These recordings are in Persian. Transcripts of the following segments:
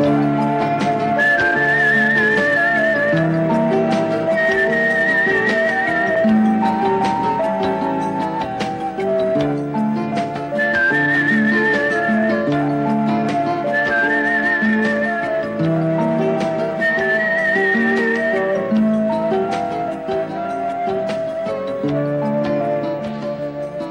یه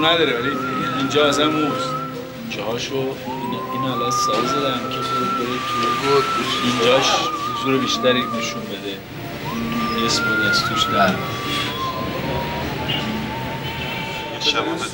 مو نداره ولی اینجا اصلا موست جاهاشو این حالا سایز دارم که خود بره تو اینجاش حضور بیشتری نشون بده. اسم و دستوش در.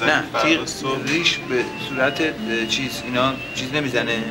نه تیغ ریش به صورت چیز اینا چیز نمی‌زنه.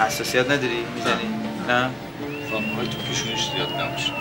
حساسیت نداری؟ می‌زنی؟ نه. فامهای تو پیشونش زیاد نباشه.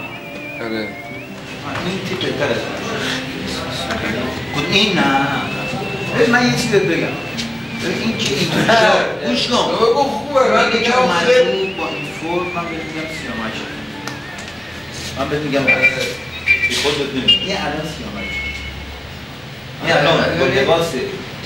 آره. این تیپ بهتر از خود این نه. من یه چیز بهت بگم. این که این تو گوش کن. بگو خوبه. من میگم مجبور با این فرم من بهت میگم سیامک من بهت میگم بی خودت نمیگم این الان سیامک این الان. با لباس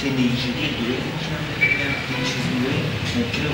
تنیجری دوره این چیز میگه ممکنه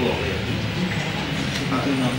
می‌دونم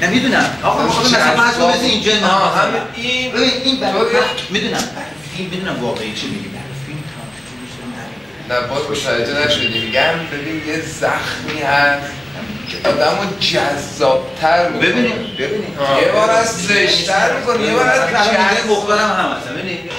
نه می‌دونم. آقا مثلا فرض کن مثل اینجا نه. همین. این- ببین این برای می‌دونم. فیلم می‌دونم واقعی چی میگی. باز متوجه نشدی میگم ببین یه زخمی هست. که آدمو جذابتر می‌کنه. ببینیم ببینیم یه بار از زشتر می‌کنه. یه بار از جذاب مخبرم هم هستم ببینید نه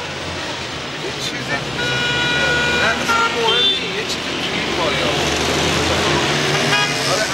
اصلا مهم نیست. یه چیزی توی این مایا آره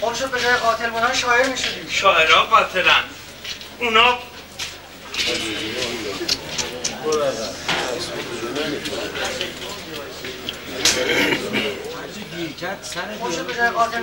خودشو به جای قاتل بودن شاعر می‌شدیم شاعرها قاتلن. اونا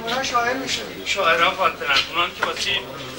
بودن شاعر می‌شدیم شاعرها قاتلن. اونا که واسه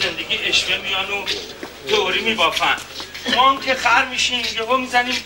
زندگی عشقه میان و دوری میبافن. ما هم که خر میشیم یهو می‌زنیم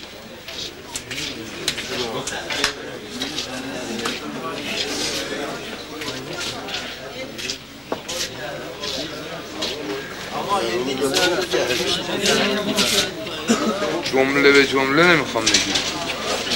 جمله به جمله نمی‌خوام بگیم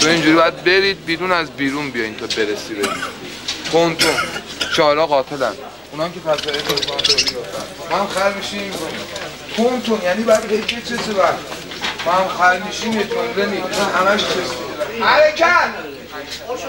تو اینجوری باید برید بیرون از بیرون بیاین تا برسی به تون چهارا قاتلن. اونا که پسایی تو ما هم خر میشیم. تون تون. یعنی باید بگی چه باید ما هم خر میشیم یه جمله اینا همش چستی حرکت!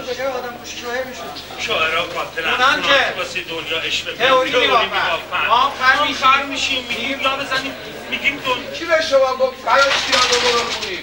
به جای آدم کشی شاعر می‌شدیم شاعرها قاتلن که واسه دنیا عشق تئوری میبافن. ما خر میشیم. میگیم یا بزنیم میگیم دون کی به شما گفت پیانو برو خونی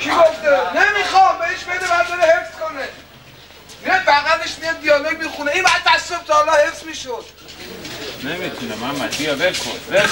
کی گفته نمی‌خوام بهش بده بعد بره کنه میاد بغلش میاد دیالوگ می‌خونه این بعد دست تا حالا حفظ محمد بیا ول کن ول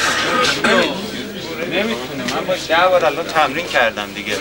الان تمرین کردم دیگه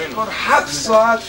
هفت ساعت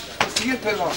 یه پلان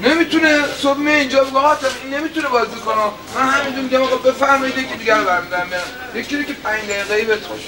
نمی‌تونه صبح اینجا بگه آقا این نمی‌تونه بازی کنه. من همینجور میگم آقا بفرمایید یکی دیگر رو برمیدارم برم یکی رو که پنج دقیقه‌ای به خوش.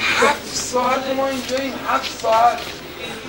هفت ساعت ما اینجا این هفت ساعت.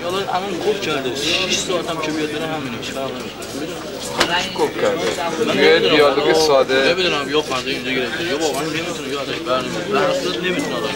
یالا همون خوب کرده 6 ساعت هم که بیاد داره همینه هیچ فرق نمی‌کنه خوب کرده یه دیالوگ ساده نمی‌دونم یا فردا اینجا گرفته یا واقعا نمی‌تونه یا ازش بر نمیاد بر اصلا نمی‌تونه آدم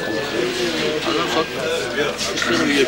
الان ساعت 6 دقیقه یک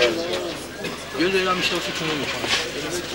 یه دقیقه هم میشه واسه چونه می‌کنه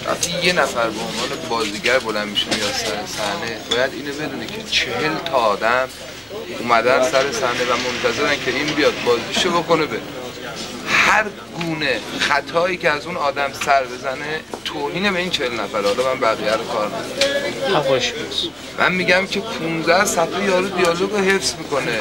وقتی یه نفر به عنوان بازیگر بلند میشه یا سر صحنه باید اینو بدونه که چهل تا آدم اومدن سر صحنه و منتظرن که این بیاد بازیشو بکنه بره هر گونه خطایی که از اون آدم سر بزنه توهین به این چهل نفر. حالا من بقیه رو کار ندارم. هواش من میگم که 15 صفحه یارو دیالوگ رو حفظ می‌کنه.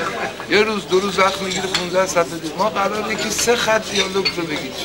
یه روز دو روز وقت می‌گیره 15 صفحه دید. ما قراره که سه خط دیالوگ رو بگید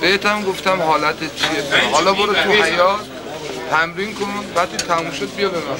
بهت هم گفتم حالت چیه؟ حالا برو تو حیات تمرین کن وقتی تموم شد بیا به من.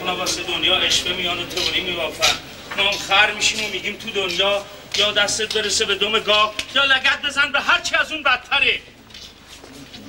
اونا واسه دنیا اشوه میان و تئوری میبافن. ما خر میشیم و میگیم تو دنیا یا دستت برسه به دم گاو یا لگت بزن به هر چی از اون بدتره.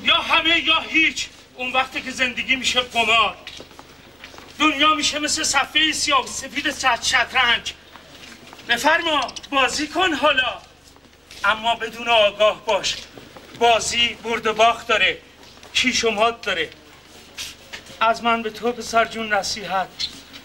یا همه یا هیچ. اون وقتی که زندگی میشه قمار. دنیا میشه مثل صفحه سیاه سفید شط- شطرنج. بفرما بازی کن حالا. اما بدون آگاه باش. بازی برد و باخت داره. کیش و داره. از من به تو پسر جون نصیحت.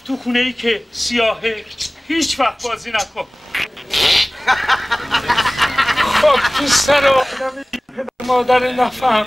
تو خونه ای که سیاهه هیچ وقت بازی نکن. خب تو سر آدم مادر نفهم.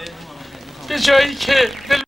به جایی که دل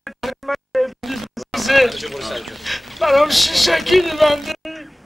من بسوزه برام شیشکی ببنده.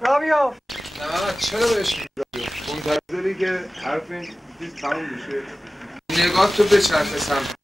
رابیا نه چرا بهش میگی منتظری که حرف این چیز تموم بشه. نگاه تو بچرخه سمت.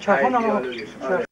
چپانم آقا. آره.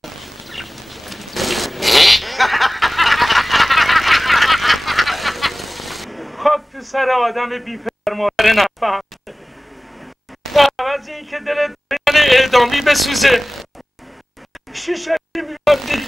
خاک تو سر آدم بی مادر نفهم در عوض این که دلت من اعدامی بسوزه. شیشکی میبندی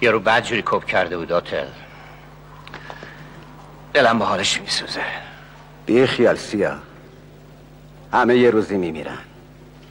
یارو بعد جوری کپ کرده بود آتل. دلم به حالش میسوزه. بی خیال سیا همه یه روزی میمیرن.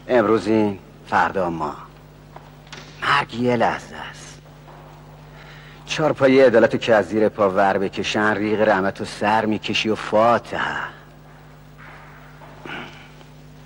امروز این فردا ما. مرگ یه لحظه است. چهار پای عدالتو که از زیر پا ور بکشن ریق رحمتو سر می‌کشی و فاتحه.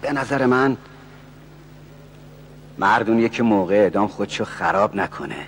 به نظر من مردونیه که موقع اعدام خودشو خراب نکنه.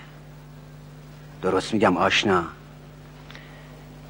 درست میگم آشنا؟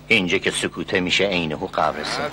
اینجا که سکوته میشه عینه و قبرستان.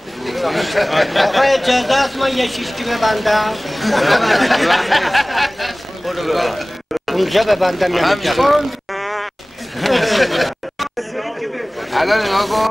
آقا اجازه است من یه شیشکی ببندم. اونجا ببندم یا اینجا الان نگاه کن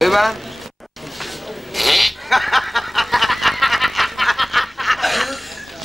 ببند.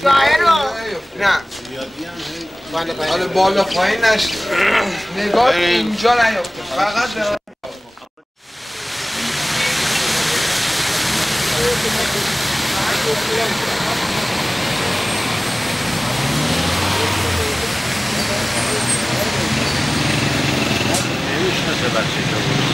نه. حالا بالا پایین نشد نگاه اینجا نیافته فقط به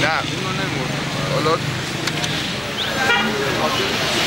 نه اونو نمورد حالا آقا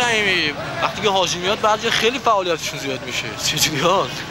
نعیمی وقتی که حاجی میاد بعضی خیلی فعالیتشون زیاد میشه. چجوری هست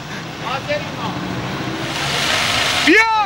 بیا!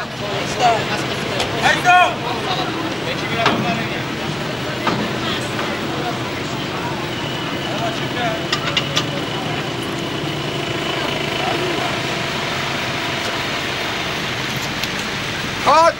کات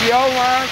سیاه اومد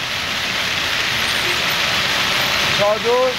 چادر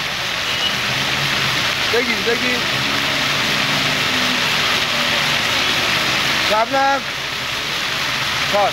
بگیر بگیر. شبنم کار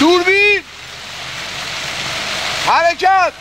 دوربین. حرکت.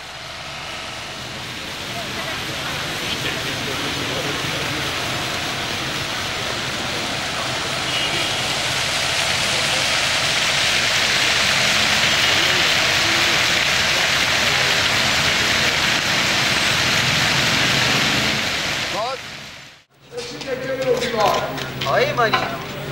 آقای ایمانی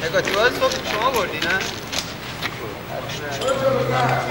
نگاتیو ها صبح شما بردی نه؟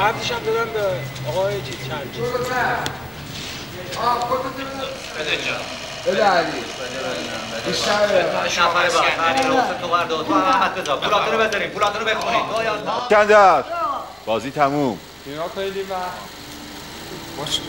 قبلش هم دادم به آقای چیز چند بده علی. بیشتر نفر بعد تو قرارداد تو احمد رضا پولاتونو بزنید پولاتونو بخونید چند بازی تموم. اینا خیلی وقت باش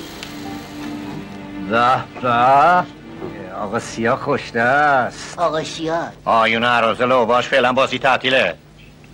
آقا سیاه خوشته است. آقا سیاد آیون عرازل و باش فعلا بازی تعطیله.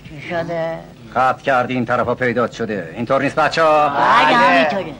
چی شده؟ قطع کردی این طرفا پیدات شده. اینطور نیست بچه ها؟ بله. همینطوره.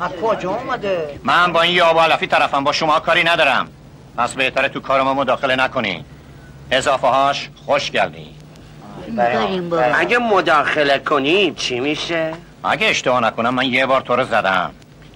از کجا اومده؟ من با این یابو علفی طرفم با شما کاری ندارم. پس بهتره تو کار ما مداخله نکنی. اضافه هاش خوش گردی. بابا اگه مداخله کنی چی میشه؟ اگه اشتباه نکنم من یه بار تو رو زدم.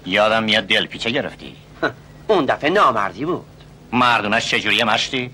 یادم میاد دلپیچه گرفتی. اون دفعه نامردی بود. مردونش چجوریه مشتی؟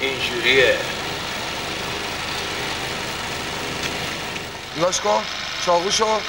اینجوریه. نگاش کن. چاقوشو.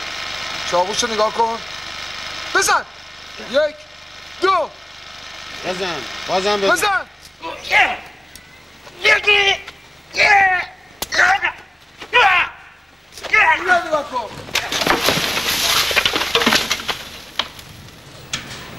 چاقوشو نگاه کن. بزن. یک دو. بزن. بازم بزن. بزن. یکی. اینو نگاه کن دست نزن یه دست رفت تو این کیسه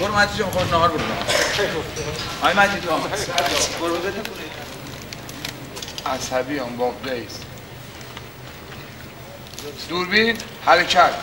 برو مجید جان خود نهار برو آی مجید جان برو بده عصبی هم با قیس دوربین حرکت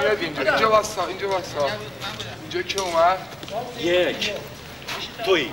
بیاد اینجا. اینجا واسا اینجا واسا اینجا که اومد؟ یک. توی.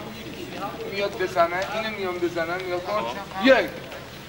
میاد بزنه اینو میام بزنن نگاه کن یک.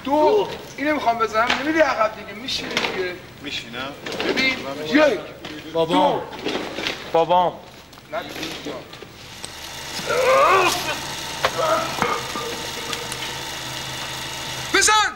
دو. اینو می‌خوام بزنم نمیدی عقب دیگه میشینه دیگه. میشینم. ببین یک. بابام. بابام. نه اینجا. بزن!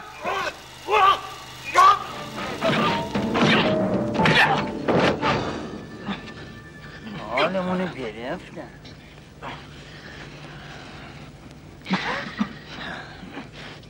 حالمونو گرفتن.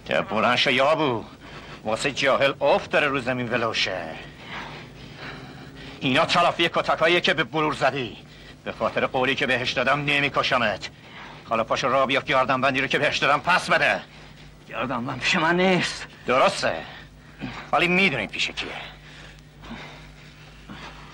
تا بلند شو یابو. واسه جاهل افت داره رو زمین ولوشه. اینا تلافی کتکاییه که به بلور زدی. به خاطر قولی که بهش دادم نمیکشمت. حالا پاشو را بیافت گردن بندی رو که بهش دادم پس بده. گردم من پیش من نیست. درسته. ولی می‌دونی پیش کیه.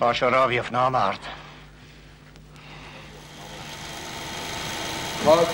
پاشو را بیافت نامرد کار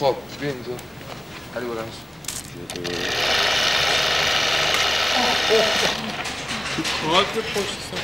خب بیا اینجا علی بلند کارت پشت سر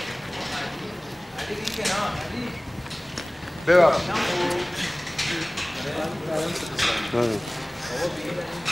ببخش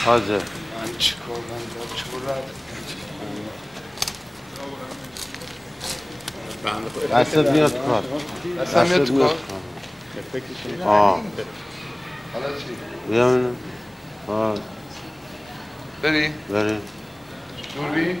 حاضر من چیکار من با دستت میاد کار. دستم میاد کار. آه. حالا چی؟ بیا ببینم. آه. بری. بریم دوربین؟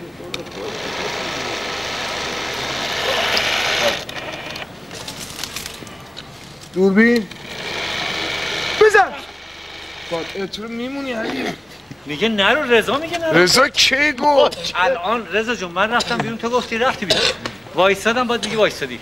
دوربین؟ بزن! اه، تو میمونی علی. میگه نرو رضا میگه نرو رضا کی گفت؟ الان رضا جون من رفتم بیرون تو گفتی رفتی بیرون. وایسادم باید دیگه وایسادی.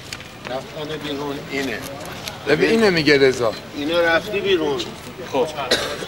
رفتن بیرون اینه. ببین اینه میگه رضا. اینا رفتی بیرون. خب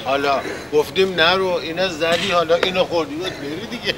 حالا گفتیم نرو اینا زدی حالا اینو خوردی بری دیگه.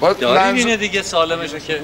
باید داریم لنز اینه دیگه سالمشه که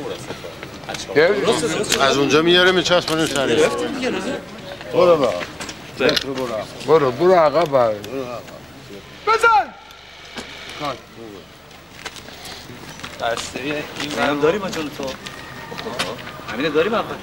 از اونجا میاره میچسبونه سری برو با. برو برو عقب بر. بزن! دسته این داریم ما جلو تو. همینه داریم اول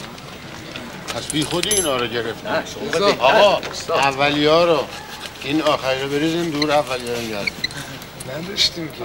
پس بی خودی اینا رو گرفت نه شما بده. آقا. اولی ها رو. این آخری رو بریزیم دور اولی ها رو گرد نداشتیم که.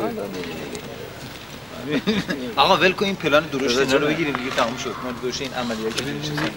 آقا ول کن این پلان درشت رو بگیریم دیگه تموم شد. ما درشت این عملیه که این می‌دونم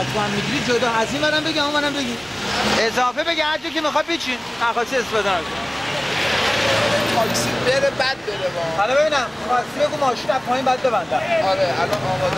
از من می‌گیری جدا از این برم بگم اون برم بگی. اضافه بگه هر جا که می‌خواد بچین نخواستی استفاده نکن تاکسی بره بد داره با. حالا ببینم واسه بگو ماشین از پایین بعد ببندم. آره الان آماده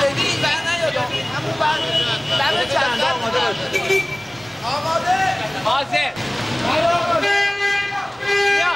خیلی بر نیاد. همون بر دم چند آماده باشی آماده؟ حاضر. بیا.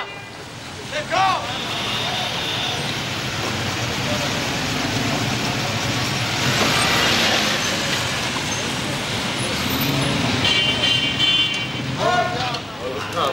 تکا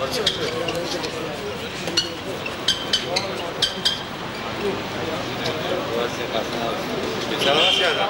سلام کردم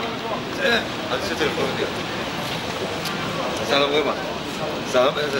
حالا چه تلفن دیگه سلام قربان سلام عزیزم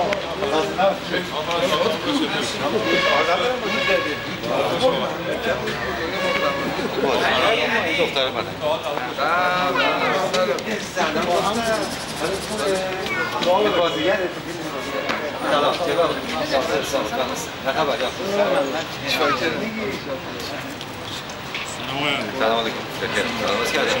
از کردم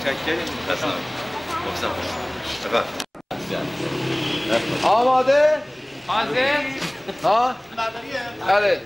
چکر دستم گفتم بفر آماده؟ حاضر ها؟ بله.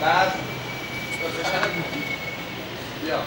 بعد بیا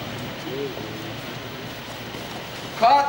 کات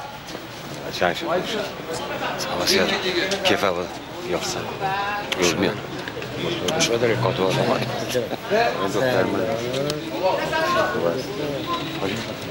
چند شد کیف اول. یا سلام روز میان شما داری کاتو آدم های دختر من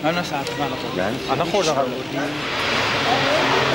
نه نه ساعت من الان خوردم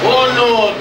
بانون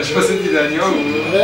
آشپز دیدنی ها بود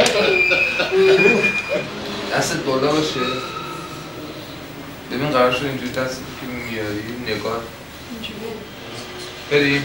دست بالا باشه ببین قرار شد اینجوری دست که میاری نگاه بریم.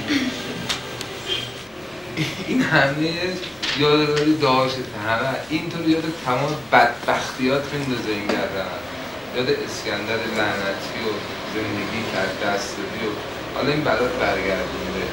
این همه یادگاری داشت همه. اینطور یاد تمام بدبختیات میندازه این گردن. یاد اسکندر لعنتی و زندگی کرد دست دادی و حالا این برات برگردونده.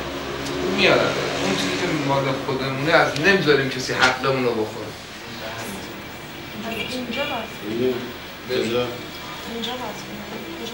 میارم اون چیزی که مال خودمونه از نمی‌ذاریم کسی حقمون رو بخوره اینجا. اینجا اینجا باز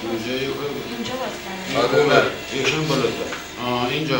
اینجا یه اینجا باز آره نه یکم بالاتر آه اینجا.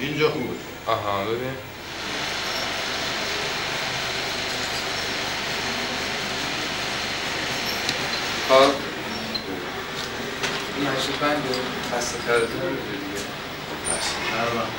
اینجا خوبه. آها ببین. خب. این هشت پنج خسته کرده نمیده دیگه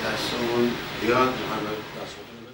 دستمون بیاد. همه دستمون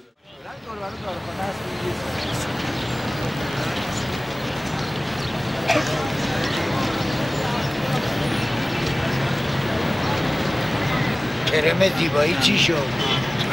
کرم زیبایی چی شد؟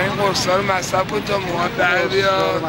این قرصا رو مصرف کن تا موهات در بیاد.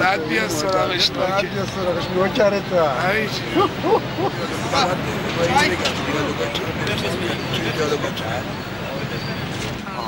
بعد بیا سراغش بعد بیا سراغش. نگاه کرده تا.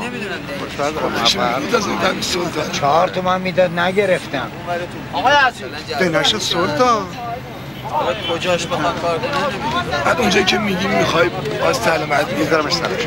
همین چهار تومن می‌داد نگرفتم. آقای عزیز دنش سلطان کجاش بخواد کار کنه بعد اونجایی که میگیم می‌خوای باز سلامت میذارمش سرش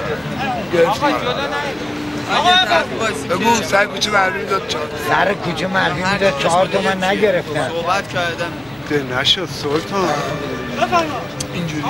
بگو سر کوچه مردمی داد چهار سر کوچه مردی می‌داد چهار تومن نگرفتم. صحبت کردم. دنش سلطان اینجوریه.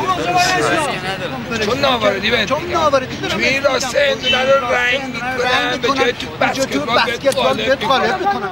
چون ناواردی بهت چون ناواردی توی این راسته هندونه رو رنگ می‌کنن به جای تو بسکتبال بهت غالب می‌کنم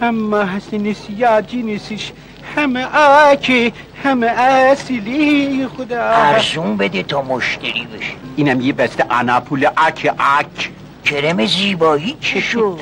اما حسین سیاجی نیستش همه آکی همه اصیلی خدا. ارزون بده تا مشتری بشه. اینم یه بسته اناپول اک اک کرم زیبایی چی شد؟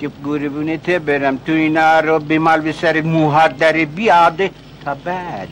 که قربونت برم تو اینا رو به مال به سر موهات در بیاد. تا بعد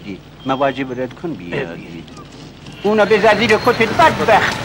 مواجه برد کن بیاد. اونا به زیر کتت بدبخت.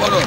برو.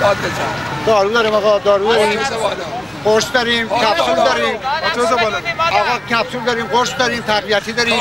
داد بزن دارو داریم آقا دارو داریم قرص داریم آره، کپسول آره. داریم. آقا کپسول داریم قرص داریم تقویتی داریم.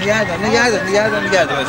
نگه دار نگه دار نگه دار نگه دار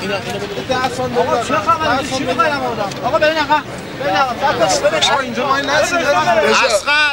آقا چه آدم آقا برین آقا برین آقا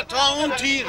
تا اون تیر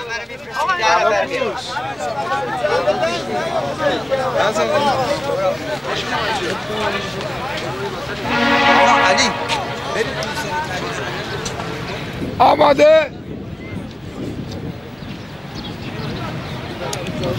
آماده؟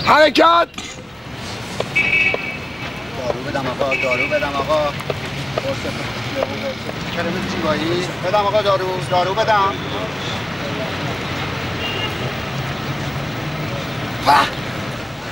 حرکت؟ دارو بدم آقا دارو بدم آقا. کرم زیبایی بدم آقا دارو دارو بدم.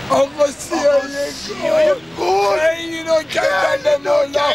آقا سیاه گل. اینو کردن مولا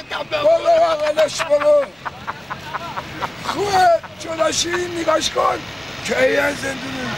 بالا بغلش برو خوبه جلاشی نگاش کن. که این زندونه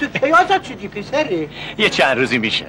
تو پیازت شدی پسره یه چند روزی میشه.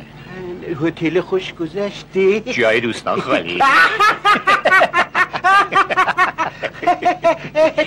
هتل خوش گذشته. جای دوستان خالی.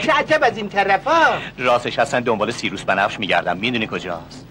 چه عجب از این طرفا راستش هستن دنبال سیروس بنفش میگردم. می‌دونی کجاست؟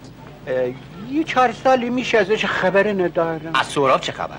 یه چهار سالی میشه ازش خبر ندارم. از سهراب چه خبر؟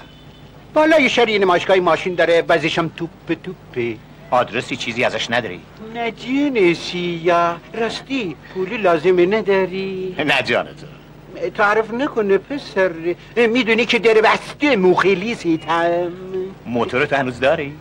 بالا یه شهر یه نمایشگاه ماشین داره بعضیشم توپ توپه. آدرسی چیزی ازش نداری؟ نه جونسی یا راستی پولی لازمه نداری. نه جان تو. تعرف نکنه پسر می‌دونی که در بسته مخلیسیتم موتورت هنوز داری؟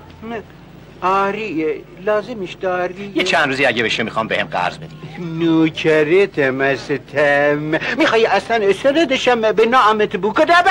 آری لازمش داری. یه چند روزی اگه بشه می‌خوام بهم قرض بدی. نوکرتم استم. می‌خوای اصلا استردشم به نامت بکنم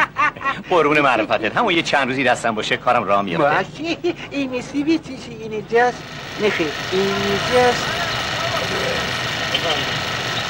قربون معرفتت. همون یه چند روزی دستم باشه کارم راه میافته. باشه. این سیبی چیشی این جست. نخیر. این جست.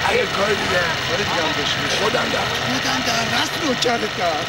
اگه کار دیگه دیگه هم بشه خودم در. خودم در رست رو کرده کرد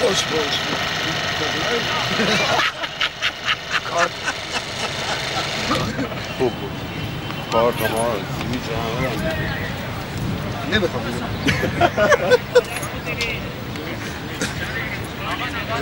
خوش باش. کار خوب بود. کار تا ما سیمی جهان نمی‌خوام بده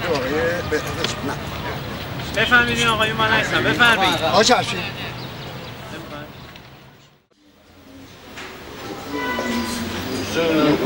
آقای بهترش نه. بفهمیدین آقای من هستم. آقا چشمی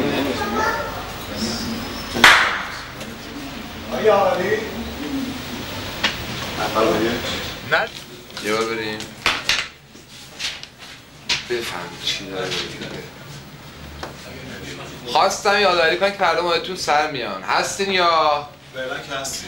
نه یه بار بریم. بفهم چی داره خواستم یادآوری کنم که فردا ماهتون سر میان. هستین یا؟ فعلا که هستی.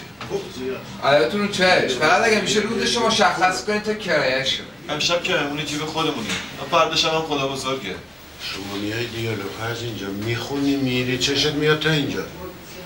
علیتون رو چش فقط اگه میشه رودش رو مشخص کنید تا کرایش کنید امشب که مهمونی جیب خودمونی فردا شب هم خدا بزرگه. شما میای دیالوگ از اینجا. می‌خونی میری چشت میاد تا اینجا.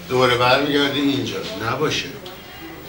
دوباره برمیگردی اینجا. نباشه.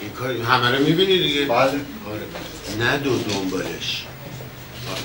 این کار همه رو می‌بینی دیگه. بله. آره. نه دو دنبالش. آره.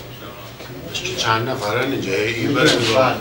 که چند نفرن اینجا؟ این بره نگاه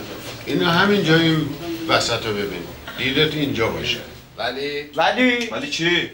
اینا همین جای وسط رو ببین. دیدت اینجا باشه. ولی ولی ولی چی؟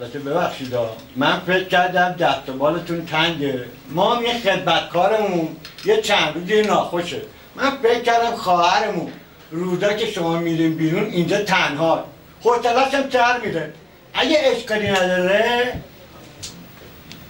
البته ببخشید ها. من فکر کردم دستمالتون تنگه. ما هم یه خدمتکارمون. یه چند روزی ناخوشه. من فکر کردم خواهرمون روزا که شما میرین بیرون اینجا تنها. خوشتلاش هم تر میره اگه اشکالی نداره؟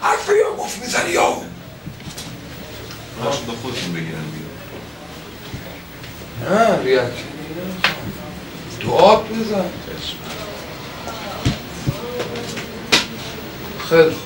حرف یا گفت می‌زنی یا؟ باش با خودتون بگیرن بیرون. نه ریاکشن دعا بزن. خیلی.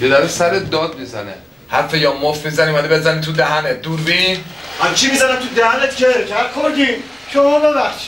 یه داره سر داد می‌زنه. حرف یا مفت می‌زنی مالی بزنی تو دهنت. دوربین؟ من چی می‌زنم تو دهنت؟ که چه کردیم شما ببخش.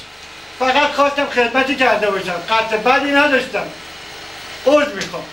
فقط خواستم خدمتی کرده باشم. قطع بدی نداشتم. عرض می‌خوام.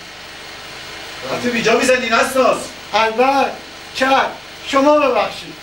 حتی بیجا می‌زنی نستاز. البته. چند شما ببخشید.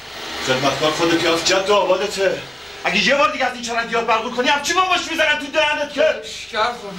خدمتکار خود پیاز جد و آبادته. اگه یه بار دیگه از این چرندیات برگول کنی همچی ما باش می‌زنن تو دهنت که؟ شکر کن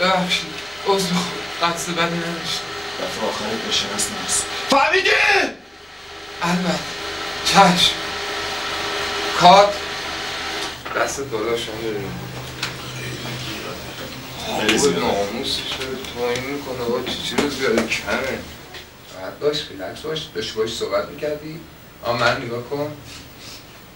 ببخشید. عضو قصد بدی نداشت دفعه آخری بشه هست نست فهمیدی؟ البته چشم. کات دست بالا شما بریم خوب ناموسش رو توهین می‌کنه؟ با چی چی روز بیاره؟ کمه. بعد باش ریلکس باش. داشت باش صحبت می‌کردی. اما من نگاه کن.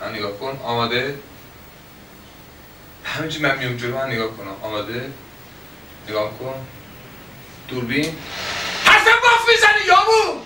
من نگاه کن. آماده؟ همینجور من میام جلو من نگاه کنم. آماده؟ نگاه کن. دوربین. حرف باف می‌زنی یامو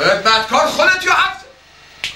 بدکار خودت یا حرف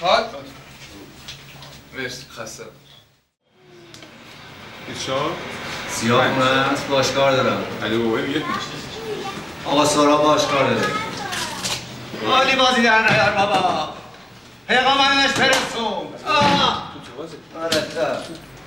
کار مرسی خسته سیاه خونه است باشکار دارم. علی بابا میگه آقا سارا باشکار داره. مالی بازی در نیار بابا. پیغامنش برسون آه. آره.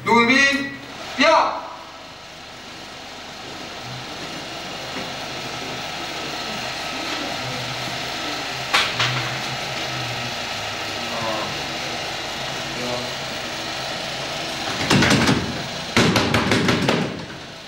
دوربین بیا!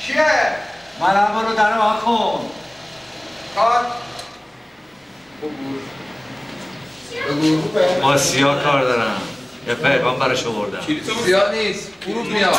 چیه؟ منم برو در رو کن. کار؟ سیاه کار دارم. یه پیغام براش آوردم. زیاد نیست گروه میاد.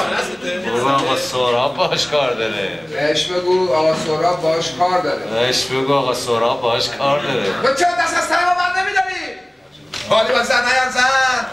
بابا آقا سهراب باش کار داره. بهش بگو آقا سهراب باش کار داره. بهش بگو آقا سهراب باش کار داره. تو چرا دست از تنه ما بر نمیداری؟ حالی با زن نیار زن؟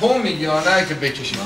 تو میگی آه، نه که بکشی.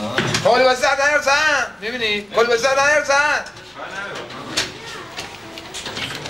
حالی با زن نیار زن. می‌بینی؟ حالی با زن نیار زن.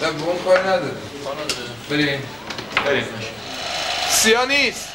نه به اون کاری نداره. بریم بریم. سیا نیست.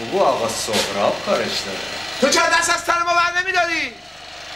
بگو آقا سهراب کارش داره. تو چرا دست از تن ما بر نمیداری؟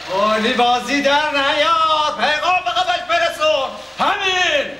مالی بازی در نیار پیغام به قبل برسون. همین.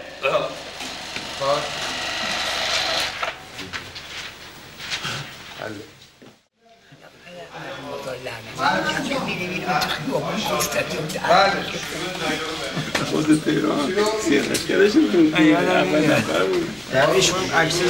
درویش عکس رو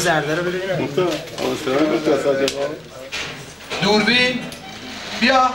دوربین بیا.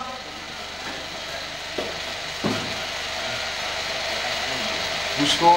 گوش کن.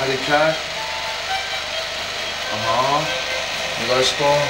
حرکت. آها. نگاش کن.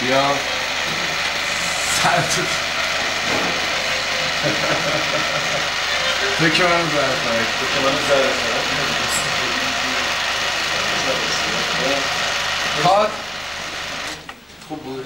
بیا. سرتو تو که من زرد تو که من زرد کات خوب بود.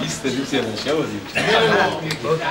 بیست لیتر یه نشه بازی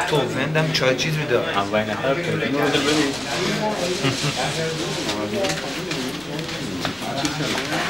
تو وندم چای چیز میده. اولین نفر تو اینو بده ببین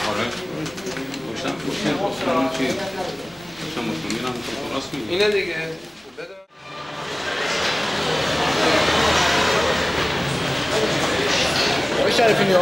آره. میرم تو راست میگی؟ اینه دیگه. آقای شریفینی ها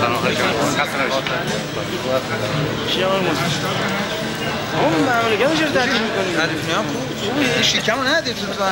سلام خیلی چی آقای موسیقی اون معمولی گم چرا تعریف می‌کنی؟ تعریف نیم خوب. شیکم رو ندید تو تو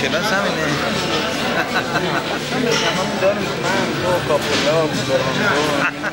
کلاس همینه. همه داریم من تو کاپولا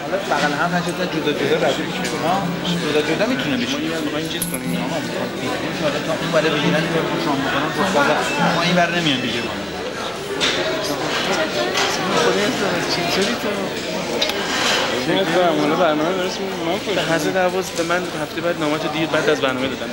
حالا بغل هم نشدن جدا جدا ردیف جدا جدا می‌تونه بشه ما این چیز کنیم. آقا حالا تا اون بالا بگیرن رو شام بکنن تو بالا ما این بر نمیان دیگه. چطوری تو؟ برنامه برنامه درست من به حضرت عباس به من هفته بعد نامت دیر بعد از برنامه دادن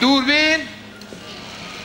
دوربین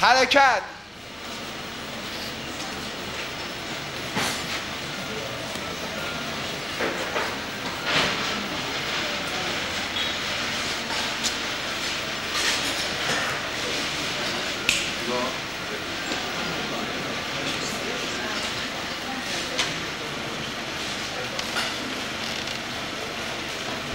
حرکت.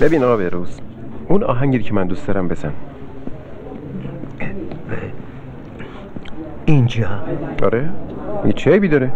ببین آقا بروز اون آهنگی که من دوست دارم بزن. اینجا. آره؟ این چه عیبی داره.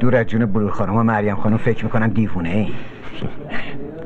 دور از جون بلور خانم و مریم خانم فکر می‌کنن دیوونه ای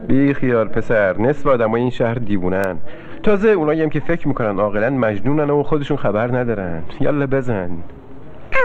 بی خیال پسر. نصف آدمای این شهر دیوونن. تازه اونایی هم که فکر می‌کنن عاقلا مجنونن و خودشون خبر ندارن. یالا بزن.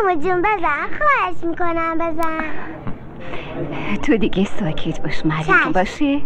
اما جون بزن. خواهش می‌کنم بزن. تو دیگه ساکت باش مریم. باشه؟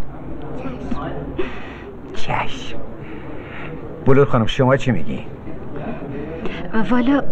چشم. بلور خانم شما چی میگی؟ والا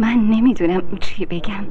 من نمی‌دونم چی بگم.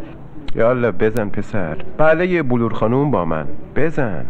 یالا بزن پسر. بله بلور خانوم با من. بزن.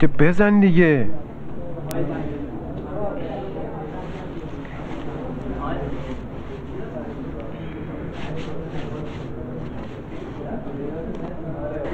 که بزن دیگه.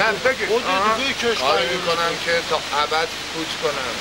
نه بگیر خود. دیگه کش. می‌کنم که تا ابد پوچ کنم.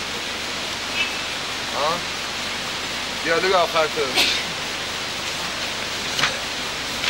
دیالوگ آخر تو.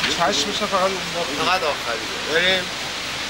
چشمشم فقط اون فقط آخری. بریم.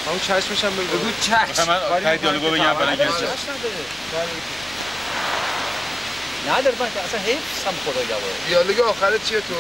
همون چشمشم بگو. بگو چشم. من آخر دیالوگو بگم برای اینکه نداره من اصلا حفظم خدا گواه دیالوگ آخر چیه تو؟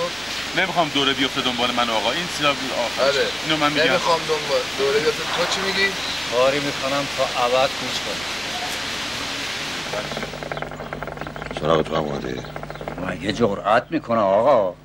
نمی‌خوام دوره بیفته دنبال من آقا. این سیلا آخر آره. اینو من میگم. نمی‌خوام دنبال دوره بیفته. تو چی میگی؟ کاری می‌کنم تا ابد کوچ کنم. سراغ تو آماده مگه جرأت می‌کنه آقا؟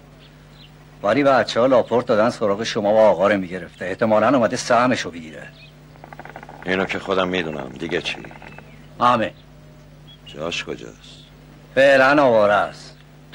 ولی بچه ها لاپورت دادن سراغ شما و آقا رو می‌گرفته. احتمالا اومده سهمشو بگیره. اینو که خودم می‌دونم. دیگه چی؟ همه. جاش کجاست؟ فعلا آواره است.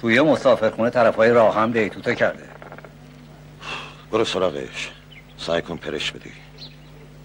توی مسافرخونه طرف های راه هم دیتوته کرده. برو سراغش. سعی کن پرش بدی.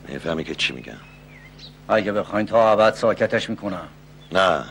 می‌فهمی که چی میگم. اگه بخواین تا ابد ساکتش می‌کنم. نه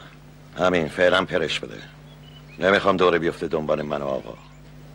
همین فعلا پرش بده. نمی‌خوام دوره بیفته دنبال من و آقا.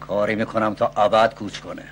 کاری می‌کنم تا ابد کوچ کنه.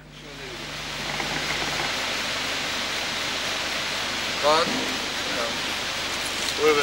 خان برو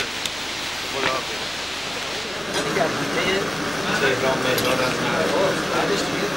بریم خدا حافظ تهران مهران از نرواز بعدش دیگه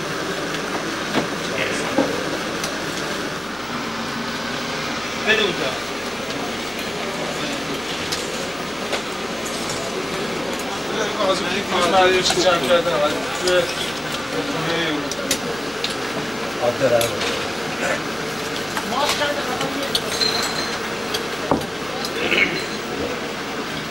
بده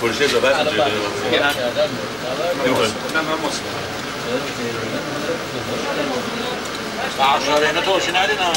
purchase a passenger. Yeah. عشرة هنا توشين علينا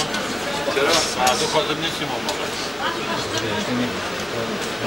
ترى ما عدو خاطر نسي مو مرة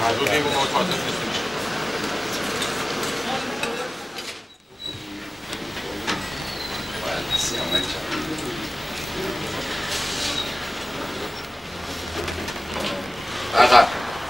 ما عدو ديبو مو خاطر نسي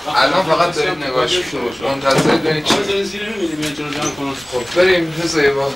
الان فقط داریم نگاهش منتظر ببینید چی؟ زیر میدیم یه جور جمع کنم. خب بریم حسه با.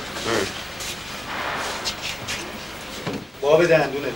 باب دندونتون.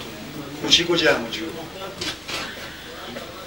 کوچیک و جمع جور.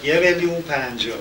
یه میلیون پنجاه.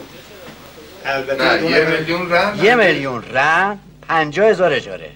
البته یه میلیون رن یه میلیون رن پنجاه هزار اجاره.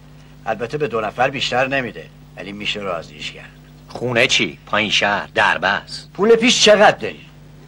البته به دو نفر بیشتر نمیده ولی میشه راضیش کرد. خونه چی؟ پایین شهر دربست. پول پیش چقدر داری؟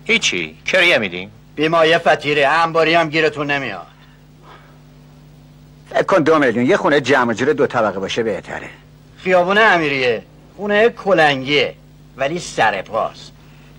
هیچی. کریه میدیم؟ بیمایه فتیره انباری هم گیرتون نمیاد. فکر کن دو میلیون. یه خونه جمع و جور دو طبقه باشه بهتره. خیابون امیریه. خونه کلنگیه ولی سر پاس.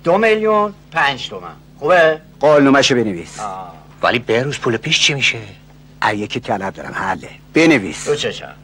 دو میلیون پنج تومن. خوبه؟ قولنامه‌شو بنویس. ولی بهروز پول پیش چی میشه؟ ای یکی طلب دارم. حله. بنویس. تو چشم.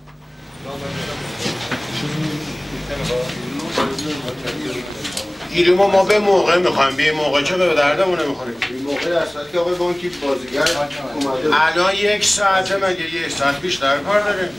گیریمو ما به موقع می‌خوایم. بی موقع که به دردمون نمی‌خوره. بی موقع در صورتی که آقای بانکی بازیگر اومده. الان یک ساعته مگه یک ساعت بیشتر کار داریم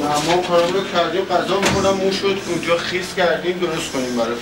نه ما کارم رو کردیم غذا می‌خورم مو شد. اونجا خیس کردیم درست کنیم برای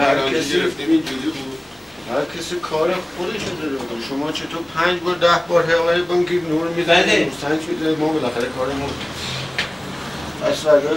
هر کسی اینجوری بود. هر کسی کار خودش رو داره. شما چطور پنج بار ده بار حقای بانکی نور می‌زنید؟ بله. سنج می‌زنید ما بالاخره کارمون. فردا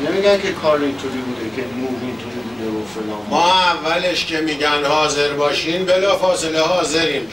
نمیگن که کار اینطوری بوده که نور اینطوری بوده و فلان. ما اولش که میگن حاضر باشین بلا فاصله حاضریم.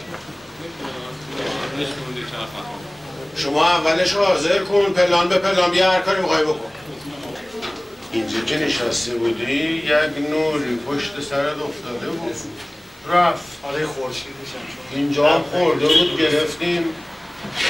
شما اولش حاضر کن پلان به پلان بیا هر کاری می‌خوای بکن. اینجا که نشسته بودی یک نوری پشت سرت افتاده بود. رفت. آره خورشید میشم. اینجا هم خورده بود گرفتیم.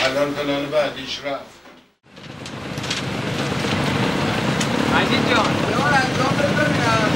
الان پلان بعدیش رفت. مجید جان یه بار انجام بده ببینم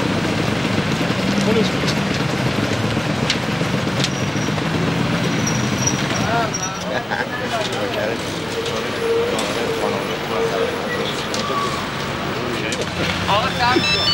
آقا سب کن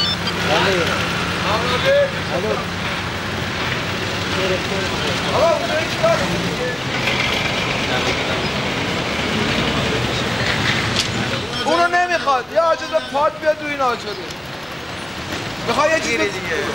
آقا اونجا چیکار اونو نمی‌خواد. یه آجاز پاد بیاد تو این آجره می‌خوای یه چیز دیگه.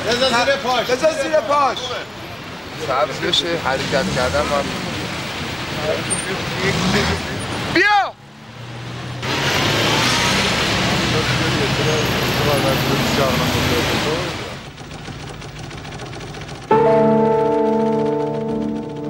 بذار زیر پاش. بذار زیر پاش. سبز بشه حرکت کردن من بیا!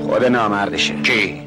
خود نامردشه. کی؟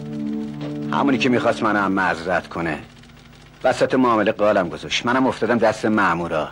همونی که می‌خواست منم معذرت کنه. وسط معامله قالم گذاشت. منم افتادم دست مامورا.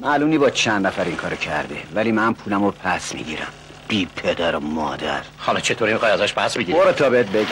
معلومی با چند نفر این کارو کرده ولی من پولم رو پس می‌گیرم. بی پدر و مادر. حالا چطوری می‌خوای ازش پس بگیری برو تا بهت بگم.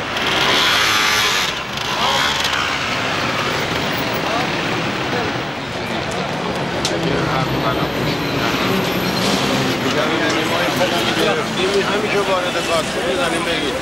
همیشه وارد کات می‌زنیم بگید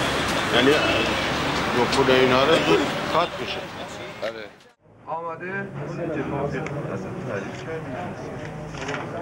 یعنی پول اینا رو زود کات میشه. آماده؟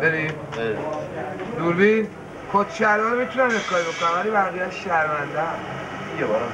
بریم؟ دوربین؟ کت شلوار می‌تونم کاری بکنم ولی بقیه شرمنده یه بارم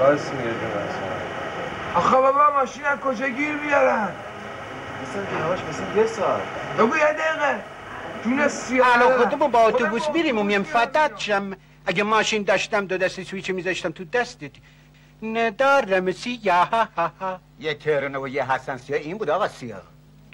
راست میگه آخه بابا ماشین از کجا گیر بیارن؟ مثل که هواش مثل یه ساعت بگو یه دقیقه جون سیاه الان خودمو با اتوبوس میریم و میم فتت شم اگه ماشین داشتم دو دستی سویچ میذاشتم تو دستت. ندارم سیاه. ها ها ها یه ترنه و یه حسن سیاه. این بود آقا سیاه.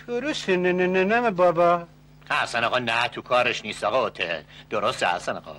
درسته. نه نه نه نه بابا. حسن آقا نه تو کارش نیست آقا اوته. درسته حسن آقا.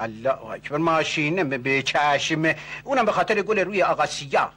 الله اکبر ماشینم به چشم اونم به خاطر گل روی آقا سیاه.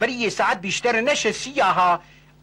ولی یه ساعت بیشتر نشه سیاه. ها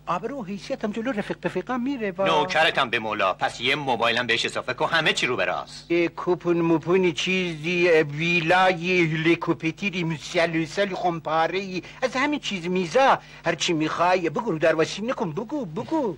آبرو حیثیتم جلو رفیق پفیقم میره با نوکرتم به مولا. پس یه موبایلم بهش اضافه کن همه چی رو به راست. یه کوپون موپونی چیزی ویلای هلیکوپتری مسلسل خمپاره از همین چیز میزا. هر چی می‌خوای بگو رو در وسیله نکن بگو بگو.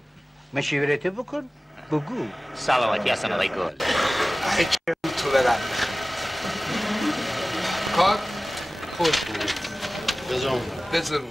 مشورته بکن بگو. سلامتی حسن آقای گل تو بدن کار؟ خوش بود بزن بذار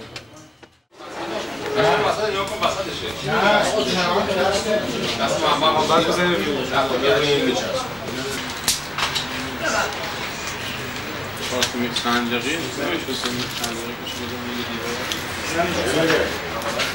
فاطمی سنجقی نمیشه بسیم سنجقی کشو بزنم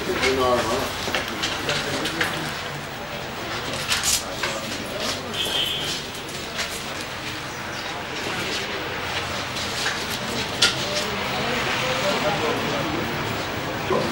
یه دیوار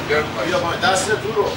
بیا پایین دست تو رو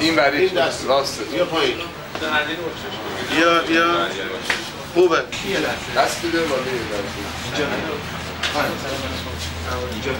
این بری این دست راست بیا پایین بیا بیا خوبه دست بده بالا اینجا اینجا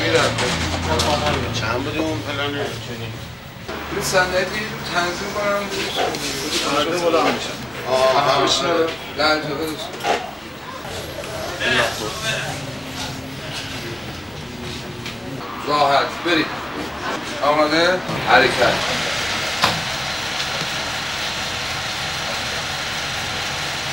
میرم چند بودی اون پلانه این صندلی تنظیم کنم آره بالا همیشه آه همیشه در جلوش راحت بریم آماده؟ حرکت.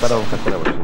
سلام خسته نباشید.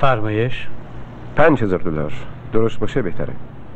فرمایش؟ پنج هزار دلار. درست باشه بهتره.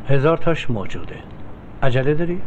هزار تاش موجوده. عجله داری؟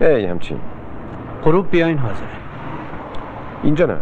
ای همچین. غروب بیاین حاضره. اینجا نه.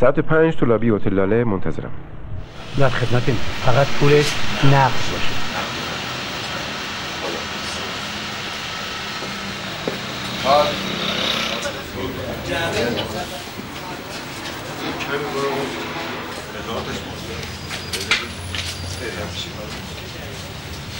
ساعت پنج تو لابی هتل لاله منتظرم. در خدمتیم. فقط پولش نقد باشه.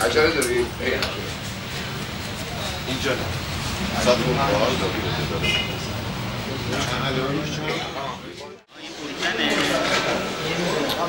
عجله داری؟ اینجا نه.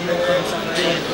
ساعت اون باز لابی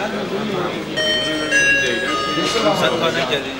هتل لاله صد کار نکردی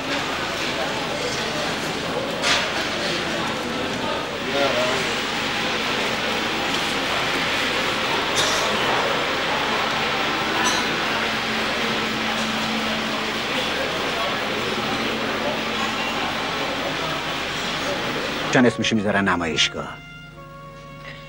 چند اسمشو می‌ذارن نمایشگاه.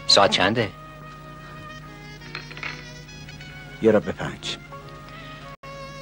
ساعت چنده؟ یه را به پنج.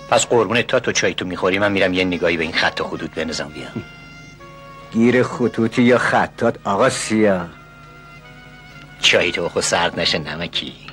پس قربونت تا تو چای تو می‌خوری من میرم یه نگاهی به این خط و خطوط بنظام بیام گیر خطوطی یا خطات آقا سیاه. چای تو خود سرد نشه نمکی.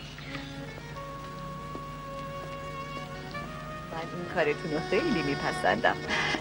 کارتون رو خیلی میپسندم.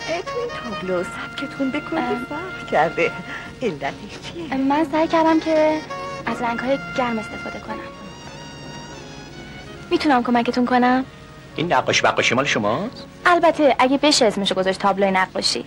تو این تابلو سبکتون به کلی فرق کرده. علتش چیه؟ من سعی کردم که از رنگ های گرم استفاده کنم. می‌تونم کمکتون کنم؟ این نقاشی بقاشی مال شماست؟ البته اگه بشه اسمشو گذاشت تابلوی نقاشی.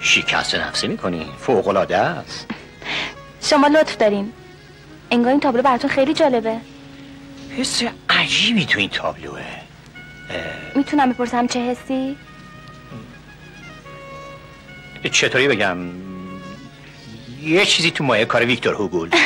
شکست نفسی می‌کنی. فوق العاده است. شما لطف دارین. انگار این تابلو براتون خیلی جالبه. حس عجیبی تو این تابلوه. می‌تونم بپرسم چه حسی؟ چطوری بگم یه چیزی تو مایه کار ویکتور هوگول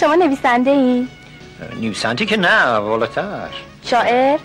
شما نویسنده ای؟ نیوسنتی که نه والاتر شاعر؟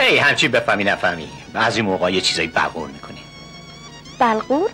ای همچی بفهمی نفهمی بعضی موقع یه چیزایی بقول می‌کنی بلغور؟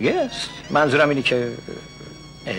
یس منظورم اینه که اه،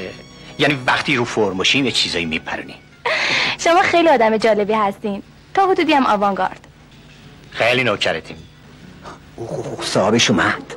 یعنی وقتی رو فرم باشیم یه چیزایی میپرونی شما خیلی آدم جالبی هستین. تا حدودی هم آوانگارد. خیلی نوکرتیم. صاحبش اومد.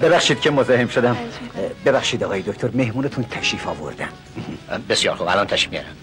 ببخشید که مزاحم شدم. ببخشید آقای دکتر مهمونتون تشریف آوردن. بسیار خوب الان تشریف میارم.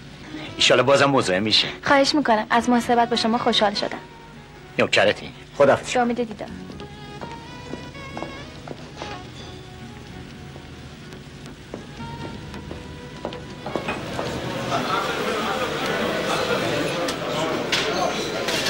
ایشالا بازم مزاحم میشه. خواهش می‌کنم از محاسبت با شما خوشحال شدم. نوکرتی خدافظ به امید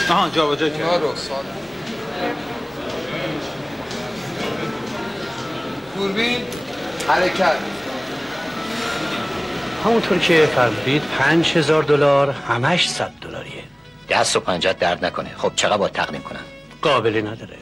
آها جا جا کرد رو سال دوربین؟ حرکت. همونطور که فرمودید پنج هزار دلار همش صد دلاریه. دست و پنجت درد نکنه. خب چقدر باید تقدیم کنم؟ قابلی نداره.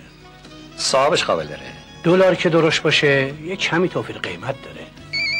صاحبش قابل داره. دلار که درست باشه یه کمی توفیق قیمت داره.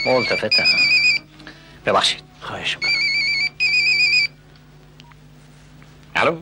ملتفتم ببخشید. خواهش می‌کنم. الو؟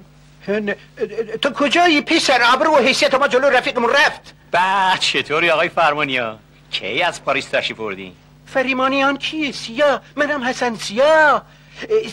تو کجایی پسر؟ ابرو و حیثیت ما جلو رفیقمون رفت. به چطوری آقای فرمانیا؟ کی از پاریس تشریف بردی فریمانیان کیه؟ سیا منم حسن سیا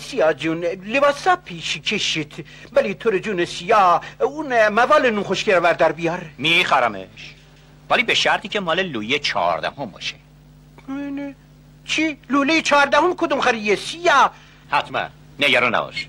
سیا جون لباسا پیشی کشید. ولی تو رو جون سیا اون موال نون خوشگیر ور در بیار. میخرمش. ولی به شرطی که مال لویه چهاردهم هم باشه. چی؟ لوله چهاردهم کدوم خریه؟ سیا حتما. نگران نباش.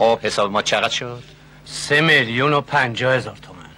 خب حساب ما چقدر شد؟ سه میلیون و پنجاه هزار تومن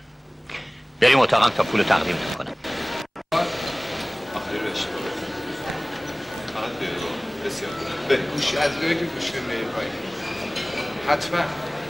بریم اتاقم تا پول تقدیم کنم به گوشی از روی که پایین حتما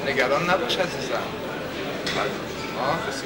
نگران نباش عزیزم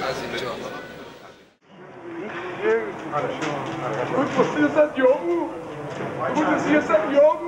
از اینجا Kurt på siyasat yok mu? Burada siyasat yok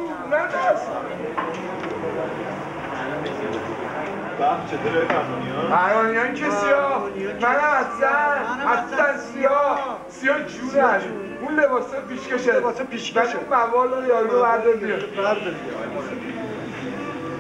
چطوره قرمانیان؟ قرمانیان که سیاه؟ من اصلا اصلا سیاه. سیاه. جونن اون لباسه پیشکشه لباسه من اون موال رو یارو برده بیاره برده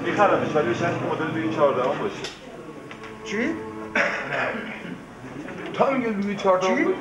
میخرمش ولی بشن که مدل دوی چهاردهان باشه. چی؟ تا میگه دوی چهاردهان باشه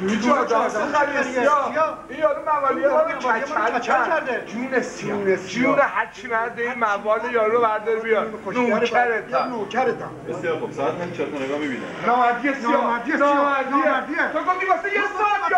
لوی چهاردهم خیلی سیاه این یارو موالی ما رو کچل کرده جون سیاه جون هرچی مرده این موال یارو رو بردار بیار نوکرتم نوکرتم بسیار خوب ساعت من چهار نگاه می‌بینم نامردی سیاه نامردی سیاه. نامردیه تو گفتی واسه یه ساعت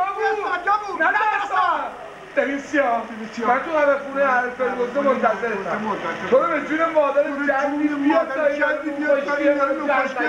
یا بود نه نه ساعت ببین سیاه من تو همه خونه حرف منتظرتم تو به جون مادر جنگی بیا تا این بیا تا این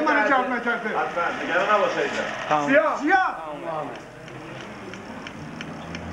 منو جمع نکرده حتما نگران نباشه سیاه سیاه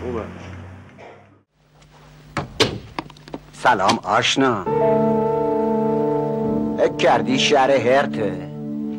خوبه سلام آشنا فکر کردی شهر هرته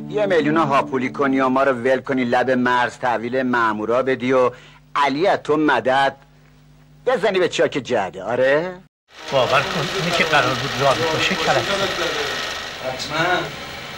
یه میلیون هاپولی کنی و ما رو ول کنی لب مرز تحویل مامورا بدی و علی تو مدد بزنی به چاک جده آره؟ باور کن اینه که قرار بود راه باشه کلک حتما.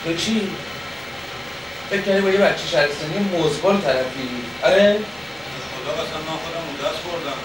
تو چی؟ فکر کردی با یه بچه شهرستانی موزبال طرفی؟ آره؟ خدا قسم من خودم رو دست خوردم.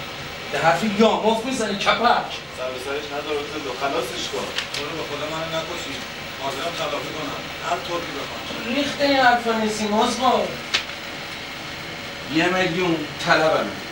به حرف یاماف می‌زنی کپک. سر به سرش ندار دو خلاصش کن. تو رو به خدا منو نکشی. حاضرم تلافی کنم. هر طوری بخوام. ریخته این حرفا نیستی موزبال یه میلیون طلبمه.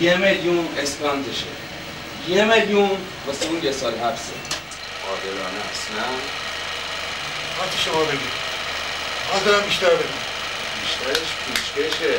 یه میلیون اسکانتشه. یه میلیون واسه اون یه سال حبسه. عادلانه است نه؟ حتی شما بگید. حاضرم بیشتر بدم بیشترش پیشکشه.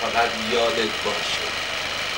فقط یادت باشه.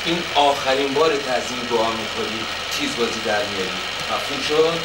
این آخرین بار تزیین دعا می‌کنی تیز بازی در میاری. مفهوم شد؟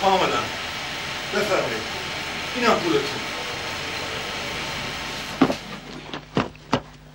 کاملا. بفرمایید. اینم پولتون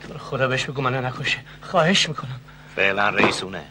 تو رو خدا بهش بگو منو نکشه. خواهش می‌کنم. فعلا رئیسونه.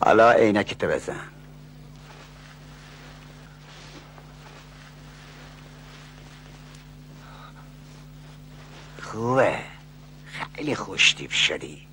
حالا عینکتو بزن. خوبه. خیلی خوشتیپ شدی.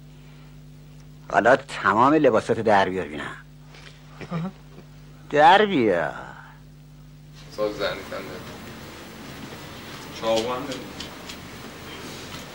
حالا تمام لباسات در بیار بینم در بیار ساز زنی کنده چاقو هم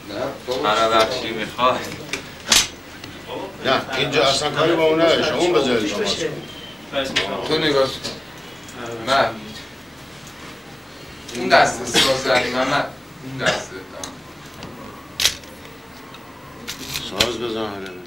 نه مرا بخشی می‌خواد نه اینجا اصلا کاری با اون نداره اون بذارید تو نگاه کن. نه. اون دسته ساز زنی من نه. اون دسته ساز بزن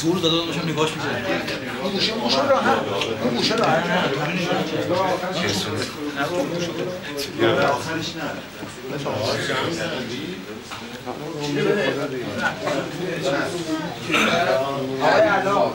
زور داده داشتم نگاش اون گوشه گوشه راحت اون گوشه راحت آخرش نه آقای علاس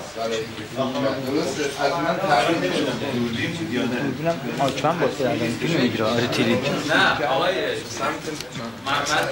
درسته از من تعریف می‌دونم می‌گیره آره تیری نه آقای سمت محمد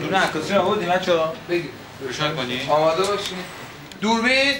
دونه عکاسی آوردی بچه ها بگی روشن کنی؟ آماده باشین دوربین؟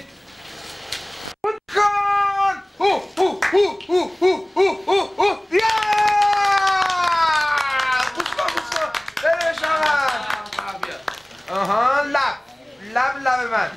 آها لب لب لب من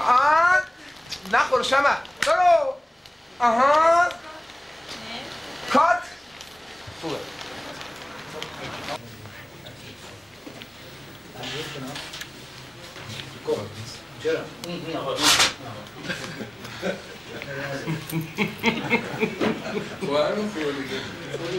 آن نخور شمن برو آها کات خوبه چرا؟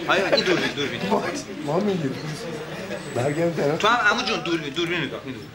آیا این دوربین دوربین ما میگیم برگرد طرف تو هم عمو جون دوربین دوربین نگاه این دوربین.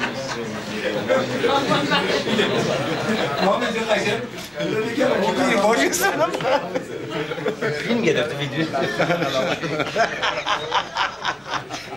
این Muhammed Yıldaş'ın okuyu borcusun. Film gelirdi video.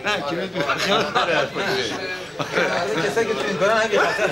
Ha, kime diyor? Kese götürün, Koran abi atar.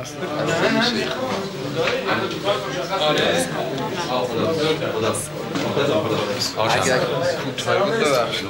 Aslında. اگر کوتاهی بود ببخشید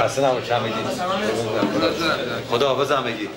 خسته نباش همگی خدا حافظ همگی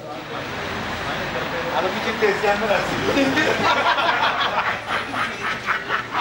الان میگیم تزگاه برسیم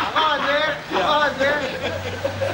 آقا حاضر آقا حاضر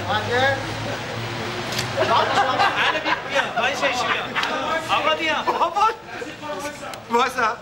حاضر آقا بیا آقا واسا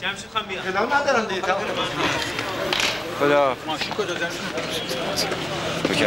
جمشید خان بیا خلال ندارم دیتا خدا ماشین کجا بکش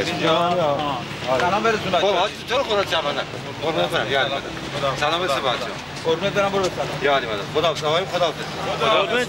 سلام برسون بچه خب حاجی تو رو خدا جمع نکن قربونت برم یا علی مدد سلام برسه بچه قربونت برم برو سلام یا علی مدد خدا حافظ آقایم خدا حافظ خدا حافظ قربونت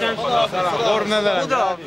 برم خدا حافظ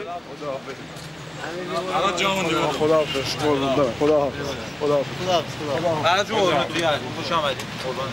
الان جا مونده خدا حافظ قربون برم خدا حافظ خدا حافظ خدا حافظ خدا حافظ قربونت خوش آمدید قربان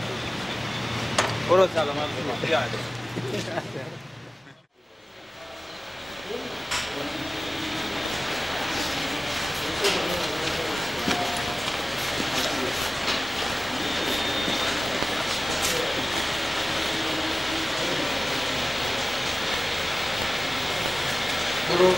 برو سلامت برو بیا علی برو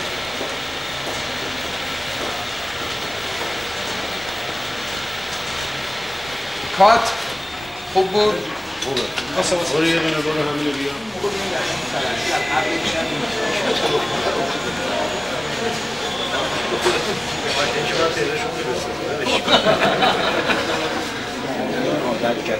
کات خوب بود خوبه برو یه دونه برو همینو بیا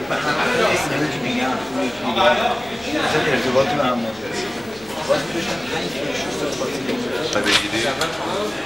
به هم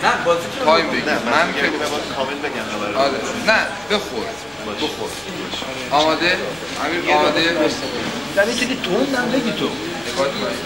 نه بازی تایم بگیر من که کامل بگم آره. نه بخور. بخور آماده؟ امیر آماده؟ در می‌تونی تو هم بگی تو. نگاه کنید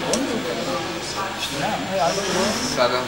سلام.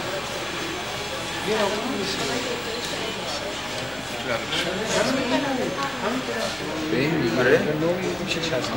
به این می‌گیره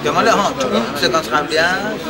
جمال ها تو اون سکانس قبلی هست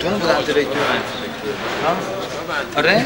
تو اون بودن ترکتور آره؟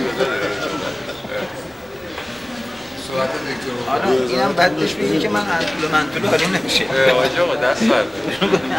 صورت دکتر آره اینم بعد بهش بگی که من انطول منطول حالی نمیشه. آجا آقا دست برده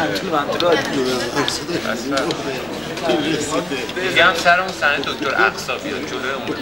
انطول منطول حالی دیگه هم سر اون صحنه دکتر اقصا بیاد جلوی اون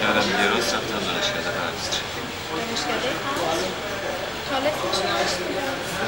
کردم گراس رفتم دانشکده هست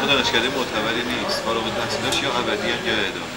اما دانشکده معتبری نیست. فارغ التحصیلاش یا ابدی یا ادامه؟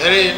بریم.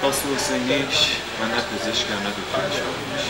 خواست حسینیش من نه پزشکم نه دکتر شاهدش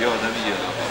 یه آدم یه هوا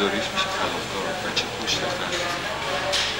داریش میشه خلافکار بچه پشت خند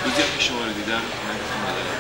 روزی که شما رو دیدم من گفتم مدلم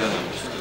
دادم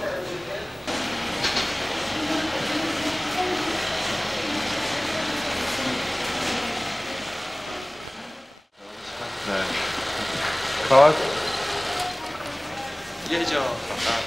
کات یه جا. فقط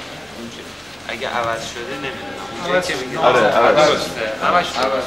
اگه عوض شده نمی‌دونم. اونجا عوض که. میگه آره، عوض شده. همش عوض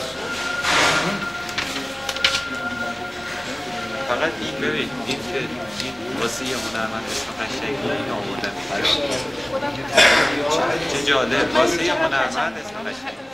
فقط این ببین این که این واسه یه هنرمند اسم قشنگی این آوردم چه جالب. واسه یه هنرمند اسم قشنگی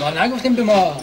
ما نگفتیم به ما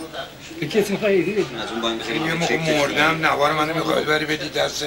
به کسی میخوایی بدیم از اون باید یه موقع مردم نوار منو می‌خواد بری بدی دست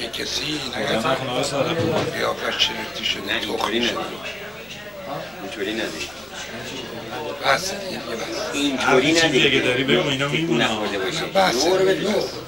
یه کسی نه. قیافش چرتی شده نه اینطوری نداری اینطوری نداری بس اینطوری چیزی نداری اگه داری بگو اینا باشه بس.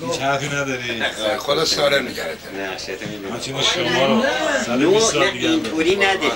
هیچ حرفی نداری. خدا سالم نگرده نه شما رو 120 سال دیگه اینطوری نداری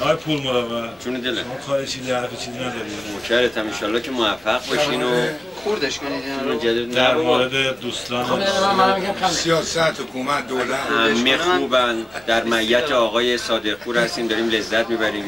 آقای پول مراقبه چون دلت. شما کار چیزی حرف چیزی نداری؟ مکرت هم انشالله که موفق باشین و خوردش کنید جدید در. مورد دوستان. خب، سیاست حکومت دولت. همه خوبن در میت آقای صادق پور هستیم داریم لذت می‌بریم.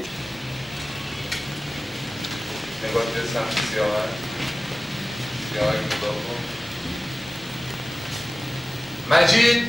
نگاه به سمت سیاه سیاه مجید!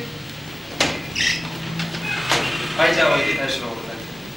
های جوایدی تشریف آوردن.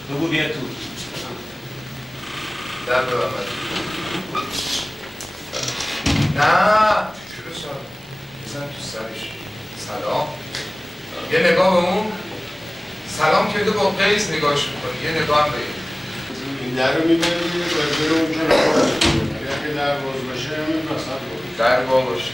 بگو بیا تو در ببر مجید نه شروع شد بزن تو سرش سلام یه نگاه به اون سلام کرده با قیز نگاهش می‌کنی یه نگاه هم به این. در رو می‌بری راجع رو اونجا. اگه در باز باشه در وا باشه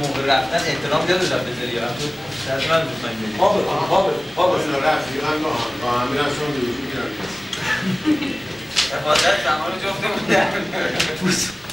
موقع رفتن احترام یادت رفت بذاری یا شاید من می‌خوایم بریم. بابا بابا بابا رفیقم با هم با هم میرن سون دوزی میرن حفاظت زمان جفتمون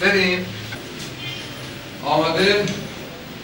بریم. آماده؟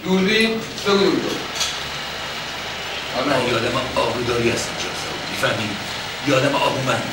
دوربین؟ بگو دوربین. من یادم آبوداری هست اینجا می‌فهمی؟ یادم آبومند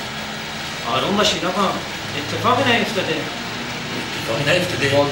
آروم باشین آقا. اتفاقی نیفتاده. اتفاقی نیفتاده؟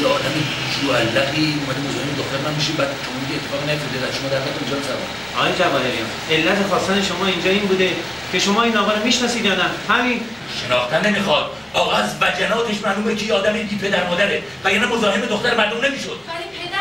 یه آدم جوالقی اومده مزاحم دختر من میشه بعد شما میگه اتفاقی نیفتاده در شما در اینجا زبان آقای جواهریان علت خواستن شما اینجا این بوده که شما این آقا رو می‌شناسید یا نه؟ همین. شناختن نمی‌خواد. آقا از وجناتش معلومه که یه آدم بی پدر مادره. و یعنی مزاحم دختر مردم نمی‌شد. ولی پدر.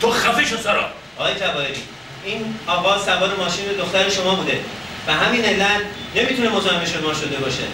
تو خفه شو سارا. آقای جواهری این آقا سوار ماشین دختر شما بوده. و همین علت نمی‌تونه مزاحم شما شده باشه.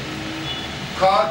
کار.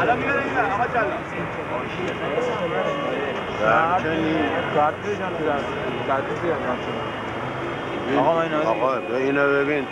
الان می‌بره آقا جلال آقا اینو ببین.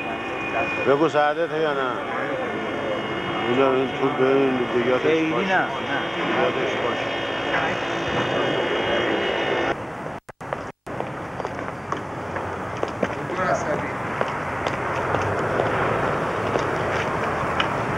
بگو سعادت یا نه؟ اینو این تو ببین دیگه. نه نه یادش باشه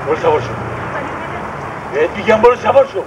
برو سوار شو بهت میگم برو سوار شو.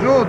زود.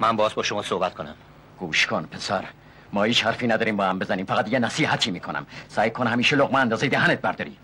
من باز با شما صحبت کنم. گوش کن پسر. ما هیچ حرفی نداریم با هم بزنیم. فقط یه نصیحتی می‌کنم. سعی کن همیشه لقمه اندازه دهنت برداری.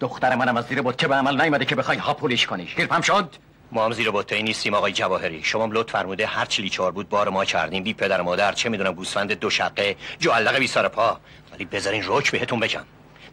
دختر منم از زیر بطه به عمل نیومده که بخوای هاپولیش کنی. شیرپم شد. ما هم زیر بطه نیستیم آقای جواهری. شما هم لطف فرموده هر چی لیچار بود بار ما کردیم. بی پدر مادر چه می‌دونم گوسفند دو شقه جعلق بی سر پا. ولی بذارین روک بهتون بگم.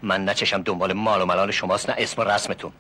من نه چشم دنبال مال و ملال شماست نه اسم و رسمتون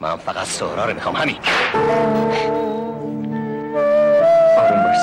من فقط سهرا رو می‌خوام همین آروم باش.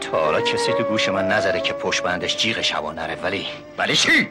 تا حالا کسی تو گوش من نذاره که پشت بندش جیغش هوا نره ولی ولی چی؟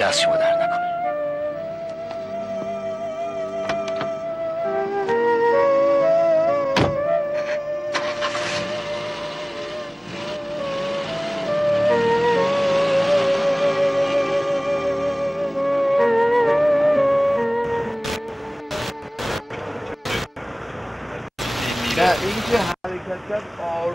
دست شما در نکنه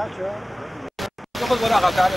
خود برو عقب تر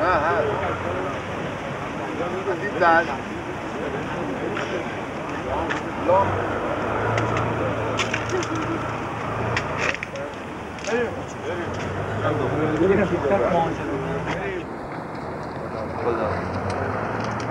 نه هست دیدن لام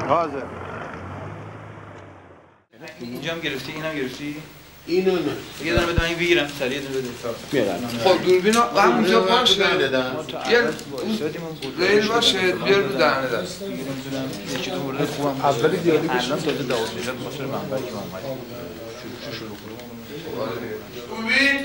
حاضر اینجا هم گرفتی اینم گرفتی؟ اینو نه یه دونه بده من این ویرم سریع یه دونه بده خب. دوربین رو همونجا باشه دادم. یه ریل باشه بیار رو دهنه دست. یکی تو مورد خوبم اولی دیالی الان تازه داوود نجات خاطر منبعی که من اومد شروع شروع دوربین.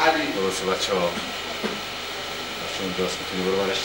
علی. درسته بچه ها بچه اونجاست می‌تونی برو برش.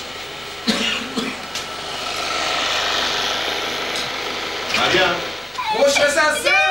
مریم خوش مریم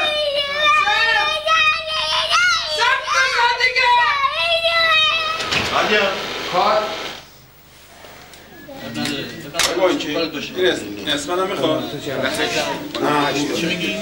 کار. بگو. این که این اسم هم می‌خواد چی میگی؟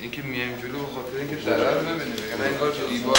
این که میایم جلو به خاطر اینکه ضرر رو ببینه بگن انگار که دیوار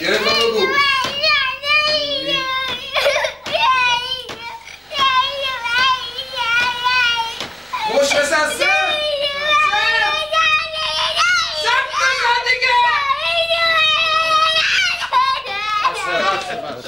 جا. گرفت بگو خوش بزن سه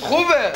خوبه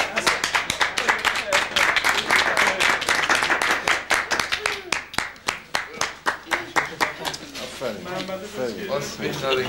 آفرین باز بهتره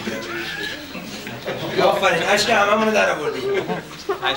آفرین اشک همه منو در آوردی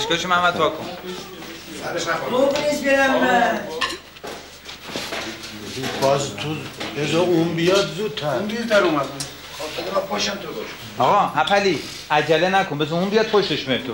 اشکاشو محمد پاک کن برم من باز تو بذار اون بیاد زودتر. اون دیرتر اومد. باش. آقا هپلی عجله نکن. بذار اون بیاد پشتش میره تو.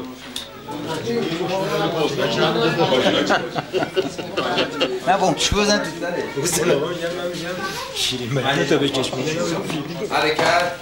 نه با اون چی بزن تو سره شیرین بگه تو بکش. حرکت.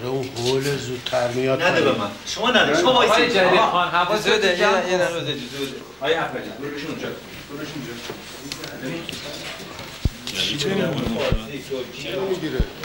دوباره اون قول زودتر میاد نده به من. شما نده شما وایسی آقای جلیل خان حواست بده یه یه دقیقه بده زوده. آقای هپلی برشون اونجا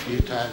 دیرتر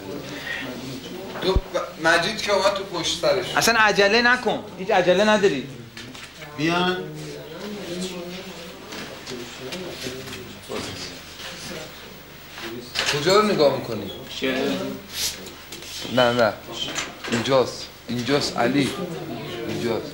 تو مجید که اومد تو پشت سرش. اصلا عجله نکن. هیچ عجله نداری. بیان. کجا رو نگاه می‌کنی؟ نه نه. اینجاست. اینجاست علی. اینجاست.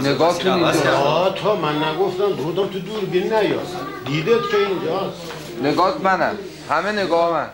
نگاه تو اینجاست. آه تا من نگفتم بودم تو دوربین نیاد دیدت که اینجاست. نگاه منم. همه نگاه من.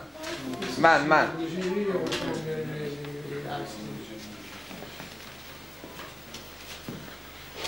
من من.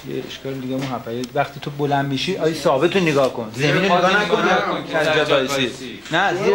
یه اشکال دیگه مو هپلی وقتی تو بلند میشی آی ثابت رو نگاه کن. زمین رو نگاه نکن نه زیر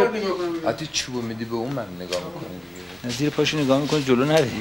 حتی چوبو میدی به اون من نگاه می‌کنی دیگه زیر پاشو نگاه می‌کنی جلو نری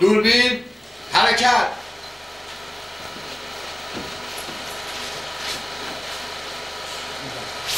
دوربین حرکت.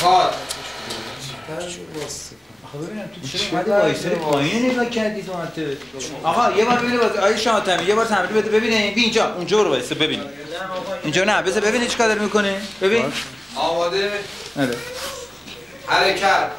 کار آخه ببینم تو چرا اومدی وایسری پایین نگاه کردی تو انت آقا یه بار ببینه باز آیه شاتمی یه بار تمرین بده. ببینه ببین اینجا. اونجا برو وایسه ببین اینجا نه بذار ببینه چیکار داره می‌کنه. ببین. آماده. آره. حرکت.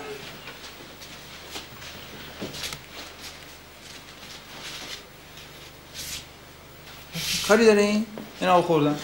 کاری داره این این آب خوردم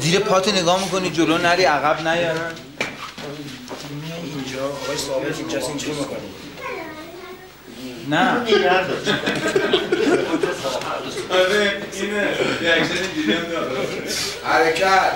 زیر پات نگاه می‌کنی جلو نری عقب نیارن اینجا آقای ثابت اینجاست اینجوری می‌کنی نه. آره اینه. ریاکشن دیدی هم داره. حرکت.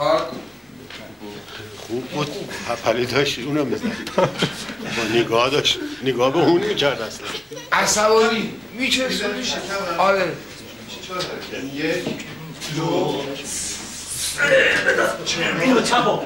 کار خوب بود هپلی داشت اونو میزن با نگاه داشت نگاه به اون می‌کرد اصلا عصبانی میچسبونیش آره یک دو چپا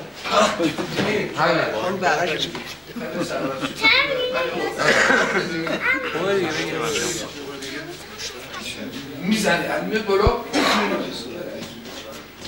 می‌زنی علی میاد بالا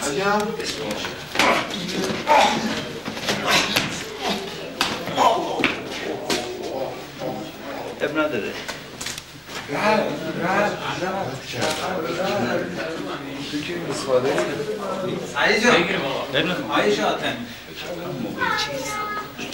عجب اب نداره شاتمی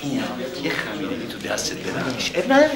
این یه خمیرگی تو دستت میشه. اب نداره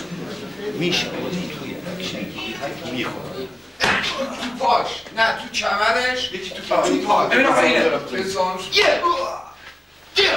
کن. میشه. می‌خوره. باش. نه تو کمرش یکی تو پاش ببین آقا اینه زانوش یه یه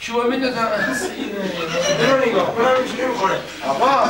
شما میدازم اینو نگاه کنم اینجوری می‌کنه آقا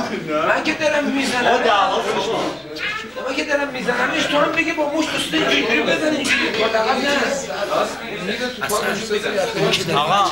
من که دارم می‌زنم. آقا. من که دارم میزنمش تو هم بگی با موش دوست اینجوری بزن اینجوری با لقب نه میده تو پاش بزن آقا.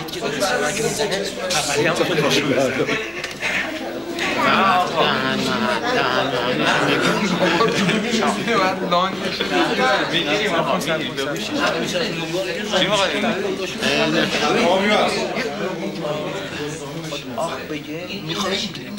آخ بگه می‌کنه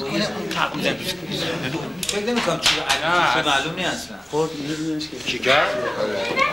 اون تقویزه فکر نمی کنم چیز علی معلوم نیست اصلا خب چی کرد؟ بزنش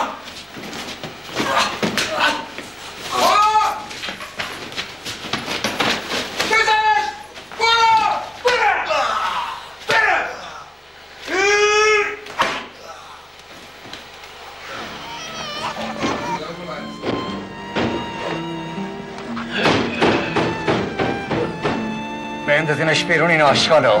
بندازینش بیرون این آشغالو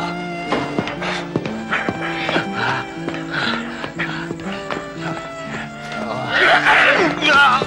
Yeah.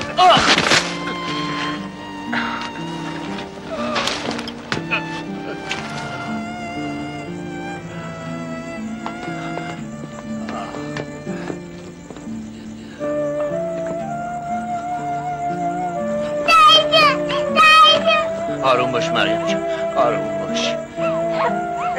آروم باش مریم جان آروم باش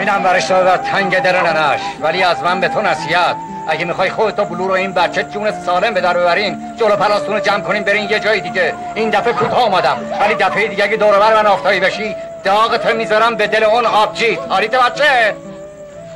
اینم برش در تنگ دل ننش. ولی از من به تو نصیحت. اگه می‌خوای خودتو بلور و این بچه جون سالم به در ببرین جلو پلاستون رو جمع کنین برین یه جای دیگه. این دفعه کوتاه آمدم ولی دفعه دیگه اگه دور بر من آفتایی بشی داغت می‌ذارم به دل اون آبجیت آریت بچه!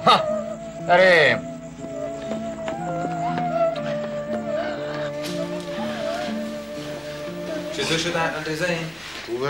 ها. بریم. چطور شد رضا این؟ خوبه.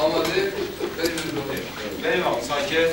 آماده؟ بریم بریم آقا ساکت.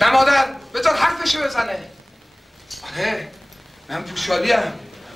نه مادر بذار حرفشو بزنه. آره من پوشالیم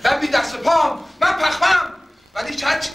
من بی دست پام من پخمم. ولی چند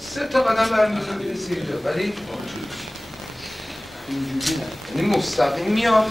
سه تا قدم برمیدازم می‌رسی اینجا ولی اینجوری نه. یعنی مستقیم میاد.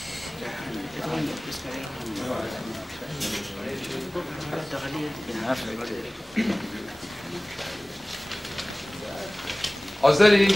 آزداری؟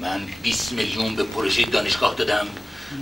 من 20 میلیون به پروژه دانشگاه دادم.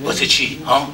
واسه چی؟ ها؟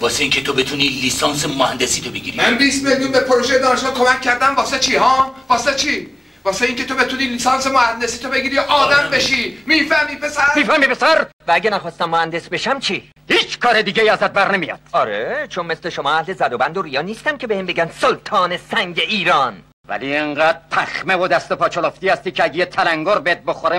واسه اینکه تو بتونی لیسانس مهندسی تو بگیری. من 20 میلیون به پروژه دانشگاه کمک کردم. واسه چی؟ ها؟ واسه چی؟ واسه اینکه تو بتونی لیسانس مهندسی تو بگیری آدم بشی. می‌فهمی پسر؟ می‌فهمی پسر؟ و اگه نخواستم مهندس بشم چی؟ هیچ کار دیگه ازت بر نمیاد. آره چون مثل شما اهل زد و بند و ریا نیستم که بهم بگن سلطان سنگ ایران. ولی اینقدر تخمه و دست و پاچلفتی هستی که اگه یه تلنگر بهت بخوره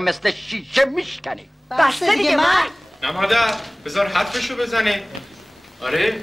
مثل شیشه میشکنی. بسته دیگه مرد. نه مادر بذار حرفشو بزنه. آره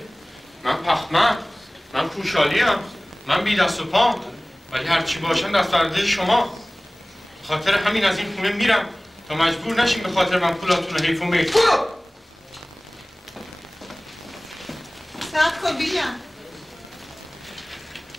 من پخمم. من پوشالیم من بی دست و پام ولی هرچی باشم دست درده شما. خاطر همین از این خونه میرم. تا مجبور نشین به خاطر من پولاتون رو حیف و میل سب کن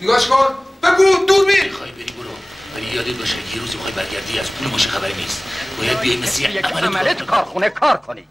نگاش کن. بگو دور میر می‌خوای بری برو. ولی یادت باشه یه روز می‌خوای برگردی از پول ماشه خبری نیست. باید بیای مثل یه یک عمل عمله تو. کارخونه کار کنی.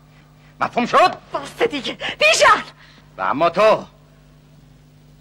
مفهوم شد؟ بسته دیگه. بیجان و اما تو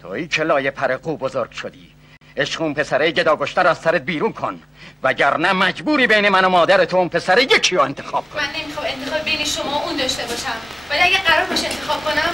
تویی که لایه پرقو بزرگ شدی. عشق اون پسره گداگشته را از سرت بیرون کن وگرنه مجبوری بین من و مادر تو اون پسره یکی رو انتخاب کن من نمی‌خوام انتخاب بین شما و اون داشته باشم ولی اگه قرار باشه انتخاب کنم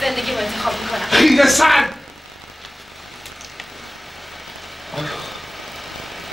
زندگی رو انتخاب می‌کنم خیره سر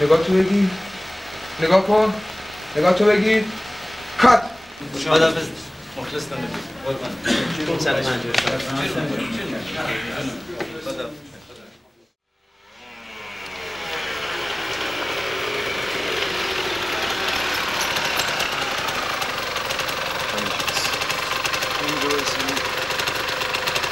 نگاه تو بگیر نگاه کن نگاه تو بگیر کات خدا مخلص قربان سر منجور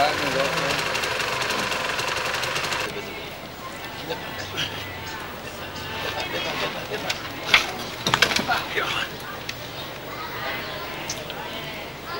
در نگاه کن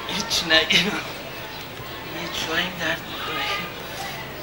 هیچ نگیرم یه جاییم درد می‌کنه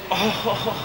آه.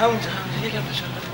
همونجا همونجا یکم بده.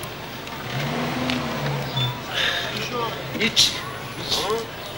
هیچ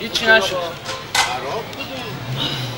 هیچی نشد خراب بوده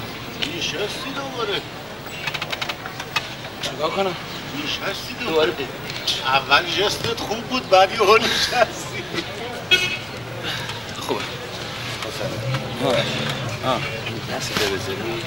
نشستی دوباره؟ چیکار کنم؟ نشستی دوباره. اول جستت خوب بود بعد یه نشستی. خوبه. دست بذاری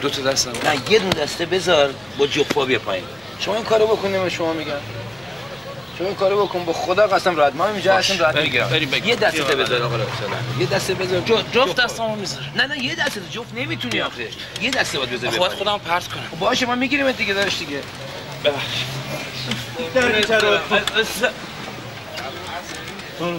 دو تا دستم نه یه دونه دسته بذار با جفا بیا پایین. شما این کارو بکنیم و شما میگم. شما این کارو بکن با خدا قسم راحت ما اینجا. هستیم بریم، می‌گیرم. یه دسته. بذار آقا یه دسته بذار. جفت- جفت دستامو می‌ذارم. نه نه یه دسته جفت نمی‌تونی آخه یه دسته باید بذاری آخه باید خودم پرت کنم. خب باشه ما می‌گیریم دیگه داشت دیگه.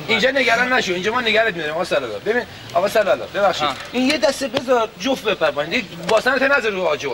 اینجا نگران نشو. اینجا ما نگرت میداریم آقا سلالا ببین آقا سلالا ببخشید. این یه دسته بذار جفت بپر باسن تا نذار رو آجر.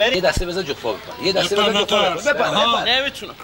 یه دسته بذار جفت بپر. یه دسته بذار جفت. بپر. نمی‌تونم.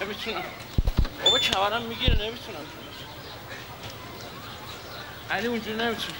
نمی‌تونم. بابا کمرم می‌گیره نمی‌تونم. علی اونجوری نمی‌تونم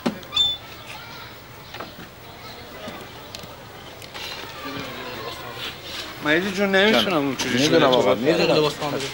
مهدی جون نمی‌تونم اونجوری شده. می‌دونم آقا می‌دونم. لباس پام بده.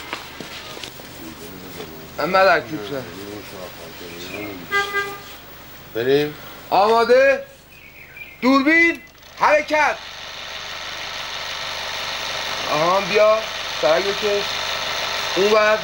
من مدر کیپسه بریم. آماده؟ دوربین؟ حرکت. آها بیا. سرک بکش اون بر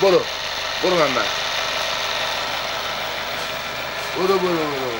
برو. برو من بر برو برو برو.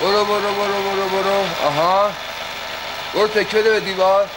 برو برو برو برو برو. آها. برو تکه بده به دیوار.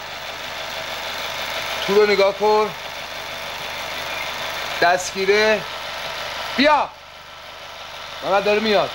تو رو نگاه کن. دستگیره. بیا. محمد داره میاد.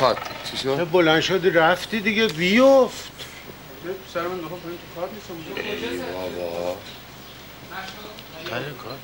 کات چی شد؟ تو بلند شدی رفتی دیگه بیفت. سر من نخواه پایین تو کار نیستم بابا. تای کار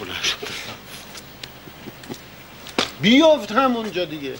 بلند شد بیفت همونجا دیگه.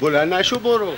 بلند نشو برو.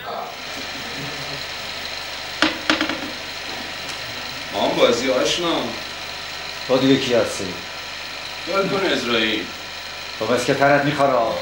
هم بازی آشنا. تو دیگه کی هستی؟ یاد کن اسرائیل تو بس که ترت میخواره آه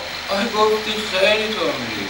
گفتی خیلی تو میری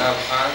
لبخند.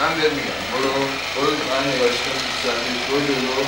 من بهت میگم برو برو من نگاش کن دوست برو جلو.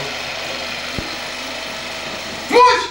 موش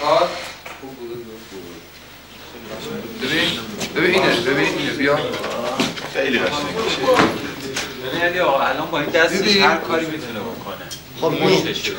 کات. ببین ببین اینه ببین اینه بیا. خیلی قشنگ ببین علی آقا الان با این دستش؟ هر کاری می‌تونه بکنه. خب مشتش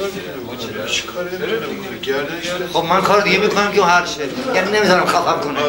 خب من کار دیگه می‌کنم که هر شه. یعنی نمی‌ذارم خفم کنه.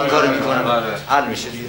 این کارو می‌کنم. حل میشه دیگه.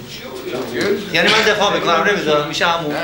یعنی من دفاع می‌کنم نمی‌ذارم. میشه همون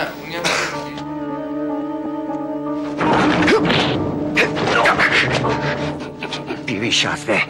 بیبی شازده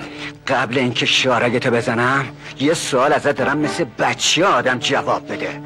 قبل اینکه شارگتو بزنم یه سوال ازت دارم. مثل بچه آدم جواب بده.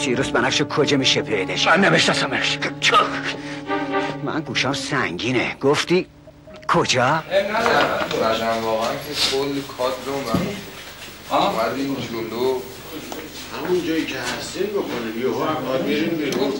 سیروس بنفش کجا میشه پیدش من نمیشناسمش. من گوشم سنگینه. گفتی کجا؟ نه نه واقعا که کل کادر اومد این جلو همون جایی که هستیم بکنیم یه ها هم میریم بیرون.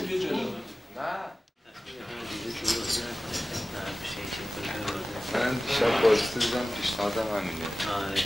من شب بازی دیدم پیشنهادم همینه آره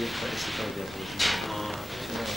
یه کار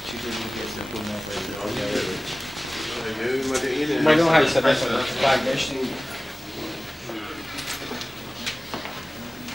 چی که اومدیم 800 برگشتیم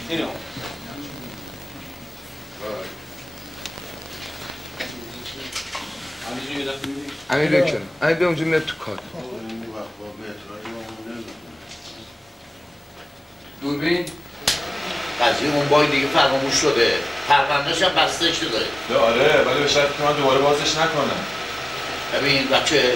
اینو امیر بکن امیر بیا اونجا میاد تو کار دوربین قضیه اون بای دیگه فراموش شده. پروندهش هم بسته شده. آره ولی به شرطی که من دوباره بازش نکنم. ببین بچه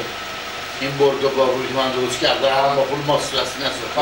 این برد و باروری که من درست کردم با پول حالا نصف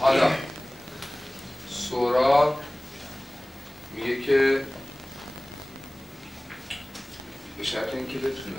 حالا سورا میگه که به شرط اینکه بتونه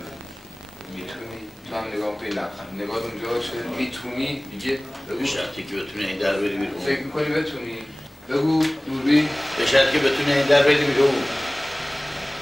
می‌تونی. تو هم نگاه کنی لبخند. نگاه اونجا باشه. می‌تونی. میگه به شرطی که بتونه این در بری بیرون. فکر می‌کنی بتونی. بگو. دوربین. به شرطی که بتونه این در بری بیرون.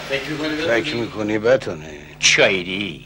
فکر می‌کنی بتونی؟ فکر می‌کنی بتونه چایدی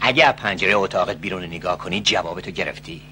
اگه از پنجره اتاقت بیرون نگاه کنی جوابتو گرفتی.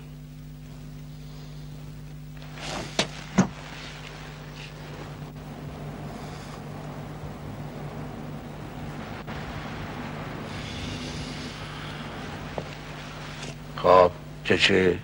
خب چه چه؟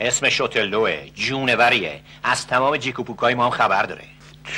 اسمش اوتلوه جونوریه. از تمام جیکوپوکای ما هم خبر داره.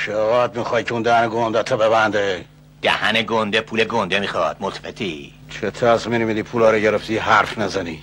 چقدر می‌خوای که اون دهن گندتو ببنده؟ دهن گنده پول گنده می‌خواد ملتفتی چه تضمینی میدی پولا رو گرفتی؟ حرف نزنی.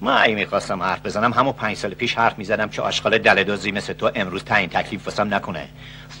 ما اگه می‌خواستم حرف بزنم همون پنج سال پیش حرف می‌زدم که آشغال دل دوزی مثل تو امروز تعیین تکلیف واسم نکنه.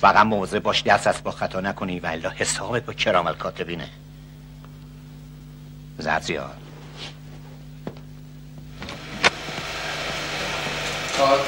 فقط موضع باش دست از با خطا نکنی و الا حسابت با کرامل کاتبینه. زد زیاد. کات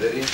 بریم.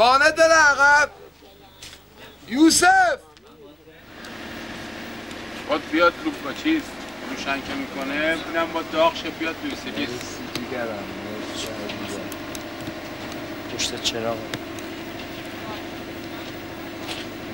وانه داره عقب. یوسف! باید بیاد رو با چیز روشن که می‌کنه. اینم با داغ شه بیاد روی سگیز پشت چراغ.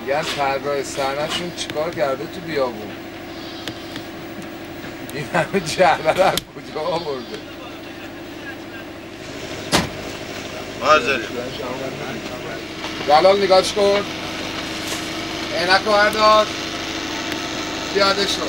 میگن طرحگاه سرنشون چیکار کرده تو بیابون؟ این همه جهله رو از کجا آورده حاضر جلال نگاهش کن. عینک رو بردار پیاده شو.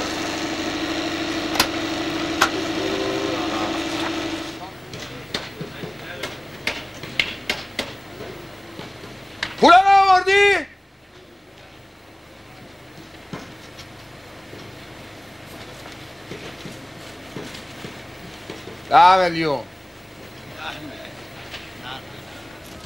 پولا رو آوردی؟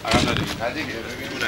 نه دیگه ببین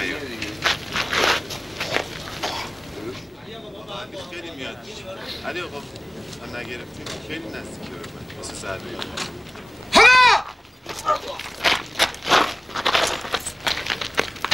خیلی میاد. علی آقا ما نگرفتیم. خیلی نزدیک به من. مثل ضربه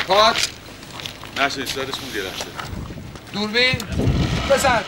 کات نشه استادشون گرفته دوربین. بزن.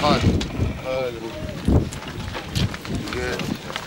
کات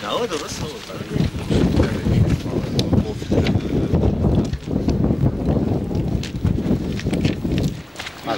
نه درست بریم آه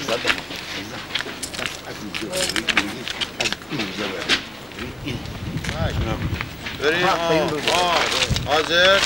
آه حاضر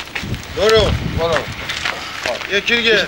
برو برو یکی دیگه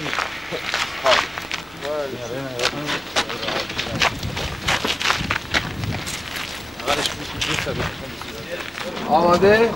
آماده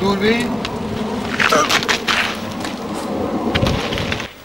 دوربین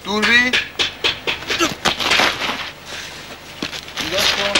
دوربین نگاه کن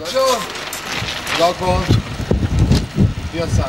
نگاه کن نگاه کن. بیا سر.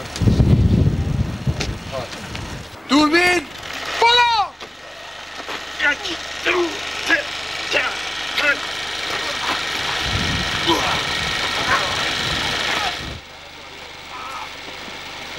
دوربین بالا!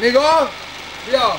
نگاه بیا.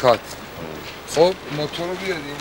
کات. خب موتور رو بیاریم.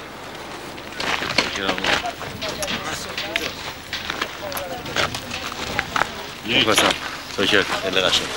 بسم شکر خیلی قشنگ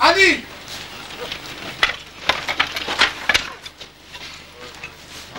علی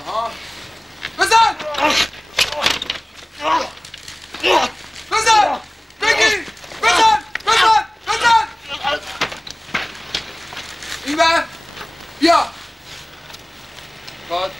آها بزن بزن بگیر بزن بزن بزن این بر بیا کات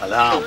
سلام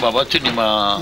چاکریم بابا تو نیما.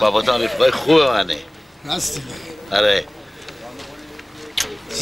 بابا تو رفیقای خوبه منه راستی آره.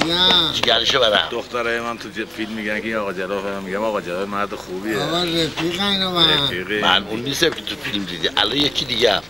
جان جگرشو برم؟ دخترای من تو فیلم میگن که این آقا جلال هم میگم آقا جلال مرد خوبیه. آقا رفیق اینو من. رفیقی. من اون نیستم که تو فیلم دیدی. الان یکی دیگه هم.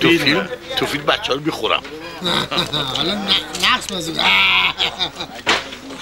تو فیلم. تو فیلم بچه ها رو می‌خورم. حالا نقص بازی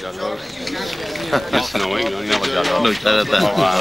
دارم. واقعا.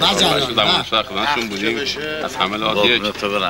نه زمان نه. خدمتشون بودیم از همه لحاظ یک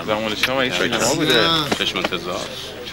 زمان شما این سینما بوده چشم انتظار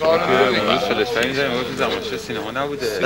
امروز فلسطین می‌زنیم امروز زمان شما سینما نبوده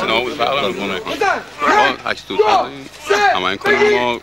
سینما بود فرق می‌کنه عکس دور همه این کنم ما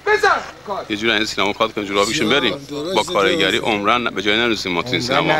یه جوری این سینما کار کنیم جورا بشیم بریم با کارگری عمرن به جای نرسیم ما تو این سینما.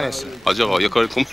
حاج آقا یه کاری کن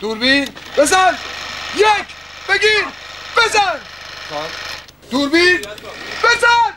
دوربین بزن! یک! بگیر! بزن! دوربین! بزن!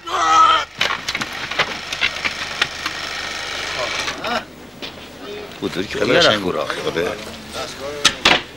بوداری که خیلی قشنگ بود. آخه آره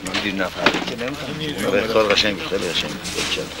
من دیر نفهمید که نمی‌تونم کار قشنگ بود خیلی قشنگ بود. خیلی کرد.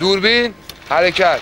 دوربین حرکت.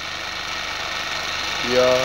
یا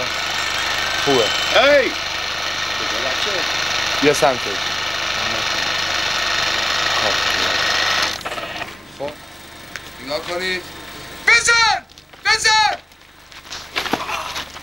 خوبه. هی یا سمت نگاه کنید بزن! بزن!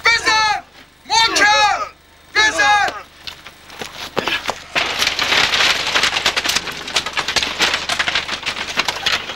بزن! محکم بزن!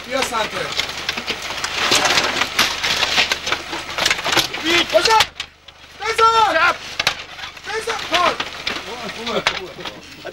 بیا سمت. بزن! بزن! بزن! کار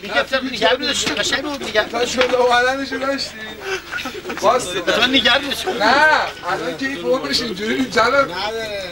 دیگه تو نگه می‌داشتی قشنگ بود اومدنشو داشتی. واسه تو می‌داشتی نه الان که این بردش اینجوری جلال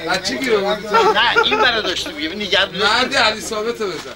بچه گیره بود نه این برا داشتی میگه می‌داشتی مرد علی ثابت رو بزن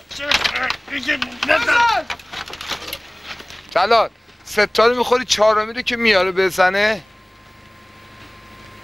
جلال ستا رو می‌خوری چهارمی رو که میاره بزنه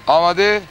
آماده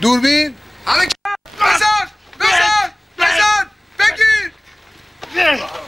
دوربین حرکت بزن بزن بزن بگیر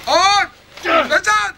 آن بزن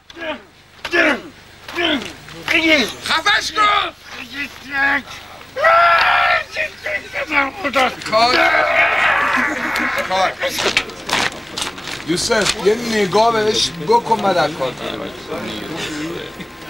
خفش کن کار کار یوسف یه نگاه بهش بکن بعد از کار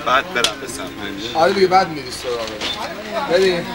بعد برم بسم آره دیگه بعد میری سراغش بریم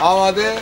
آماده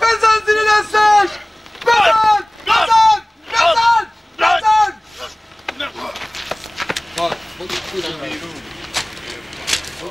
بزن زیر دستش بزن بزن بزن بزن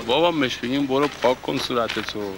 بابا مشکین برو پاک کن صورتتو.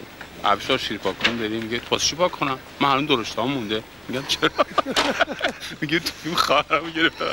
ابشار شیر پاک کن بریم میگه واسه چی پاک کنم؟ من هنوز درشتام مونده. میگم چرا؟ میگه تو فیلم خواهرمو گرفتن.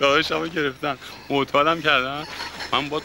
داداشمو گرفتن. معتادم کردن. من با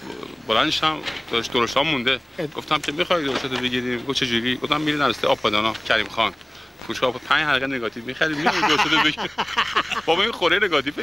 بلندشم داشت درشتام مونده. گفتم که می‌خوای درشتاتو بگیریم گفت چجوری؟ گفتم میری نرسته آپادانا. کریم خان. فروشگاه آب پنج حلقه نگاتیو می‌خری میری درشتاتو بگیر بابا این خوره نگاتیو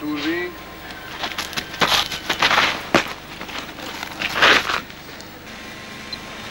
دوربین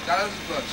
در از باش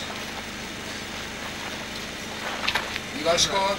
نگاش کن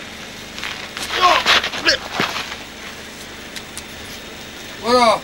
برو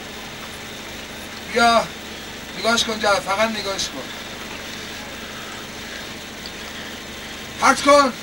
بیا نگاش کن جلو فقط نگاش کن پرت کن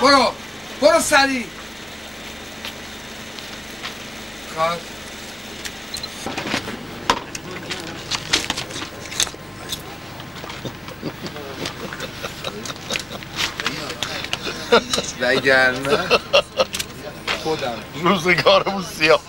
برو برو سریع کات وگرنه خودم. روزگارمون سیاه.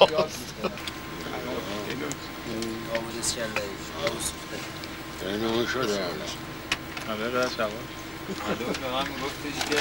این اون شده آره راست شبا به من میگفتش که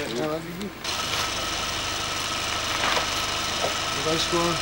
نگاش کن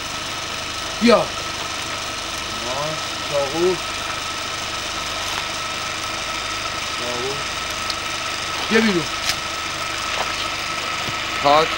بیا ما چاقو چاقو بیا بیرون کات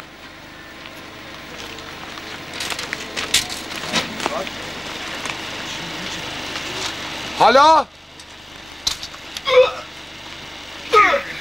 حالا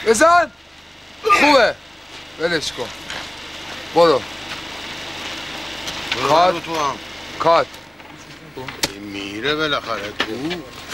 بزن خوبه. ولش کن. برو. کات کات میره بالاخره تو.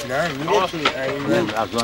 نه میره این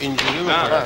اینجوری می‌کنه.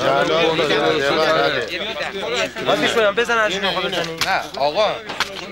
بزن از نه آقا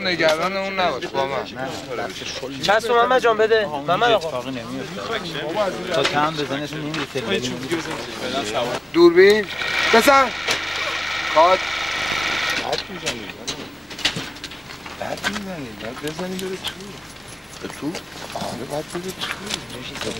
نگران اون نباش با من. چسب محمد جان بده. محمد آقا. اتفاقی نمیفته تا کم بزنش نمی‌رسه دوربین. بزن. کات بد می‌زنی بد می‌زنی بد بزنی بره تو به تو؟ آره بد بره تو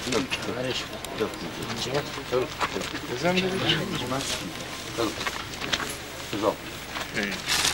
بزن. بره تو بزن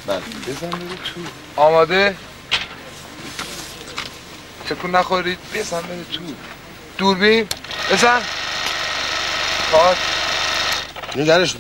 بله بزن بره تو. آماده؟ تکون نخورید؟ بزن بره تو. دوربین؟ بزن. کات نگرش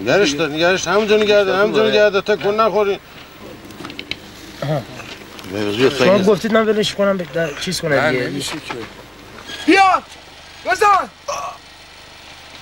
نگرش دار. نگرش همونجا نگرده همونجا نگرده. تا کن نخوری شما گفتید من ولش کنم چیز دیگه. که. بیا! بزن!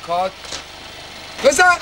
کات. بزن!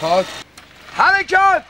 کات. حرکت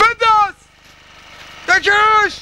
بنداز! بکش!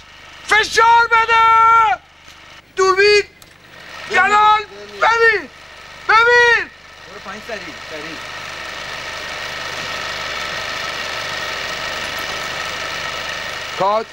فشار بده! دوربین! جلال ببین ببین برو پایین سریع سریع کات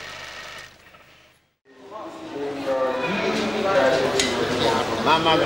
محمد.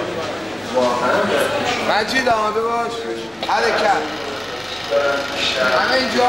مجید آماده باش. حرکت. همه اینجا.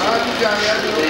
همه تو جمعیت رو.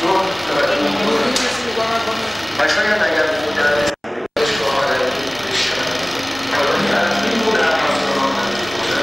دوربین کسی نگاه نکنه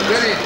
بریم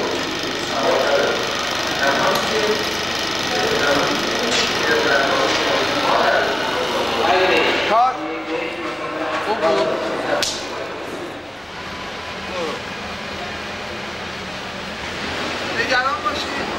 کات خوب بود نگران باشید.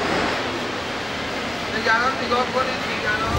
نگران نگاه کنید نگران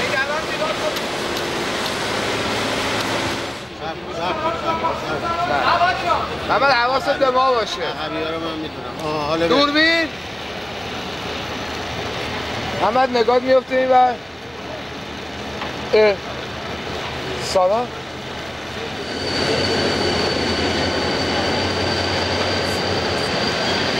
نگران نگاه کنید محمد حواست به ما باشه حالا بیا. دوربین محمد نگاه میفته این بر اه. سلام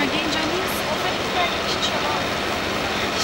مگه اینجا نیست؟ آفرین کردی پیش شما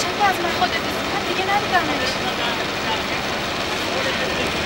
شاید از من خودت من دیگه ندیدمش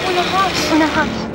اونهاش اونهاش سیاه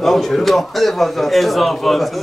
داماد عبادات؟ اضافات.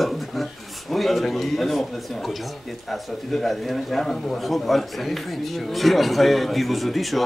کجا؟ یه اساتید قدیمی همه جمع خب می‌خوای دیروز زودی شو؟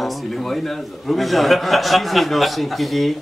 روبی جان چیزی ناسینکیدی؟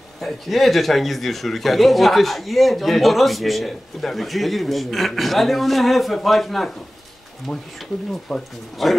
یه جا چنگیز دیر شروع کرد. یه جا- یه جا درست. میشه. بگیر. میشه. ولی اون حرف پاک نکن. ما هیچ کدوم پاک آره،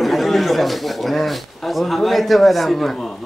نه. از همه سینما،.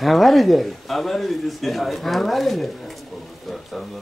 همه رو داری؟ همه رو می‌دی. همه رو داری.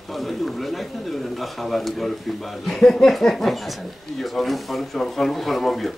حالا دوبله نکرده برن انقدر خبرنگار فیلم بردار یه خانم خانم شما خانم خانم هم بیا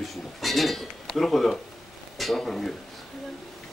بشین. تو رو خدا تو رو خانم بیا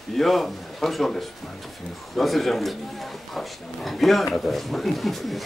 بیا خانم شما داشت ناصر جان بیا بیا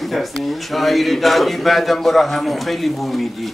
میترسین چای رو دادی بعدم برا همون خیلی بو میدی.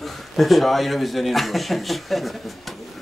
چای رو بزنین روشنش.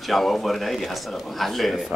جواب رو ندیدی حسن حله.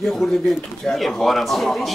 یه خورده بیاین تو یه بارم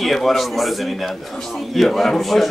یه بارم رو زمین ننداز یه بارم رو ننداز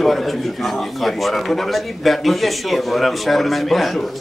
یه بارم رو ولی زمین بقیه شو یه بارم رو زمین. ننداز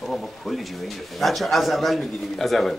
بابا ما کلی جیوه این رفیق بچه از اول می‌گیری از اول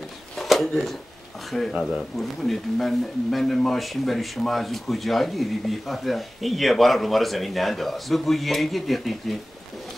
آخه قربونت من من ماشین برای شما از کجا گیری بیارم این یه بارم رو ما رو زمین ننداز بگو یه دقیقه.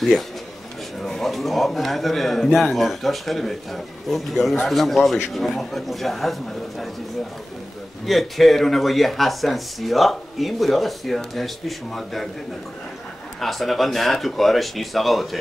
بیا. آب نداره. نه، نه. آب داشت خیلی بهتر خب دیگه الان خودم قابش کنم مجهز یه ترونه و یه حسن سیاه این بود آقا سیاه. دستی شما درده نکن حسن آقا نه تو کارش نیست آقا هتل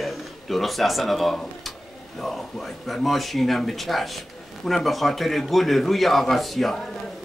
درست حسن آقا. الله اکبر ماشینم به چشم. اونم به خاطر گل روی آقا سیاه.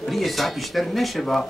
ولی یه ساعت بیشتر نشه با.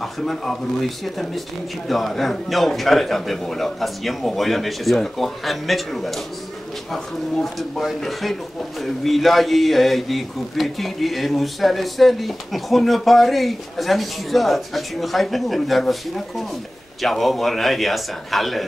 آخه من آبرو حیثیتم مثل این که دارم. نوکرتم به مولا پس یه موبایلم بهش اضافه کن همه چی رو براست آخه مفت باید خیلی خوب. ویلای لیکوپتیری مسلسلی خون پاری از همین چیزا. هرچی می‌خوای بگو؟ رو درواسی نکن. جواب ما رو ندیدی حسن. حله.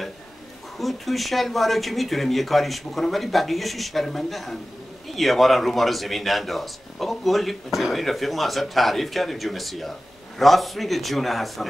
کو تو شلوارا که می‌تونم یه کاریش بکنم ولی بقیهشو شرمنده هم این یه بارم رو ما رو زمین ننداز. بابا گلی جلوی رفیق ما اصلا تعریف کردیم جون سیاه. راست میگه جون حسن.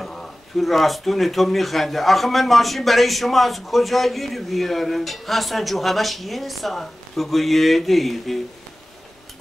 تو راستون تو میخنده. آخه من ماشین برای شما از کجا گیری بیارم؟ حسن جو همش یه ساعت. تو گو یه دقیقه.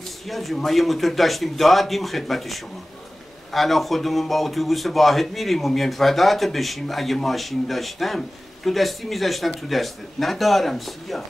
سیاه جون ما یه موتور داشتیم دادیم خدمت شما. الان خودمون با اتوبوس واحد میریم و میایم فدات بشیم. اگه ماشین داشتم تو دستی میذاشتم تو دستت. ندارم سیاه.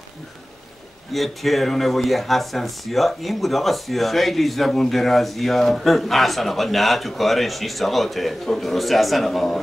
یه ترونه و یه حسن سیاه. این بود آقا سیاه. خیلی زبون درازی ها حسن آقا نه تو کارش نیست آقا. هتل درسته حسن آقا.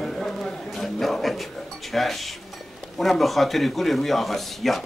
چشم. اونم به خاطر گل روی آقا سیاه.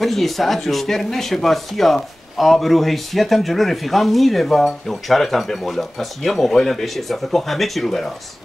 ولی یه ساعت بیشتر نشه با سیاه. آبرو حیثیتم جلو رفیقام میره با. نوکرتم به مولا. پس یه موبایلم بهش اضافه کن همه چی رو براست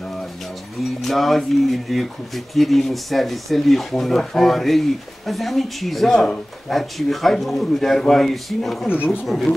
لا لا میلایی لیکوپتیری مسلسلی خون پاره ای از همین چیزا. هر چی می‌خوای بگو رو در وایسی نکن رو رو رو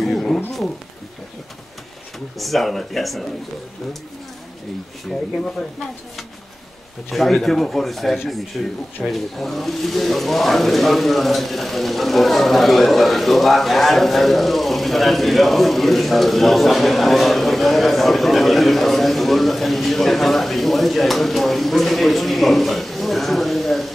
رو رو سلامتی حسن آقا چای که بخوره سر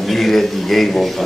میره دیگه ای ممکنه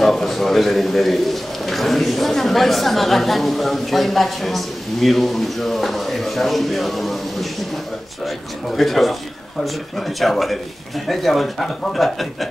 صاف ساله بریم بریم. بایستم اقلا با این بچه ها میرو اونجا جواهری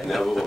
نه بابا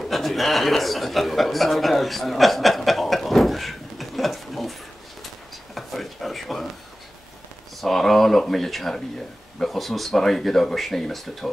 سارا لقمه چربیه به خصوص برای گدا گشنه مثل تو.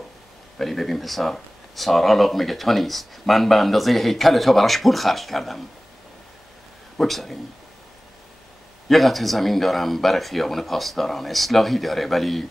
ولی ببین پسر سارا لقمه تو نیست؟ من به اندازه هیکل تو براش پول خرج کردم. بگذاریم. یه قطع زمین دارم برای خیابون پاسداران اصلاحی داره ولی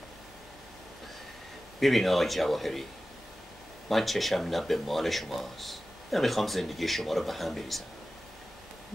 ببین آقای جواهری من چشم نه به مال شماست نمی‌خوام زندگی شما رو به هم بریزم.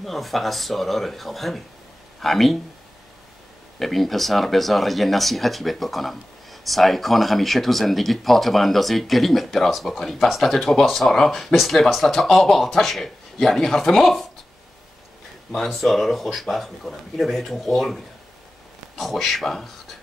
من فقط سارا رو می‌خوام همین. همین؟ ببین پسر بذار یه نصیحتی بهت بکنم. سعی کن همیشه تو زندگیت پات به اندازه گلیمت دراز بکنی. وصلت تو با سارا مثل وصلت آب و آتشه. یعنی حرف مفت. من سارا رو خوشبخت می‌کنم. اینو بهتون قول میدم. خوشبخت؟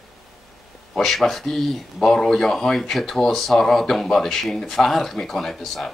خوشبختی با رویاهایی که تو و سارا دنبالشین فرق می‌کنه پسر.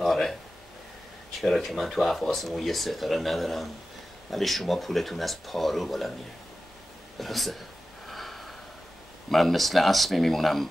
آره. چرا که من تو افاسمون یه ستاره ندارم ولی شما پولتون از پارو بالا میره. درسته؟ من مثل اسبی میمونم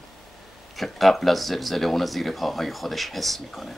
که قبل از زلزله اون زیر پاهای خودش حس می‌کنه.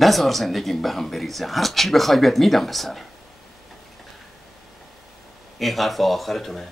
نزار زندگیم به هم بریزه. هر چی بخوای بهت میدم پسر. این حرف آخرتونه.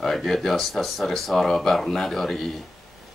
اگه دست از سر سارا بر نداری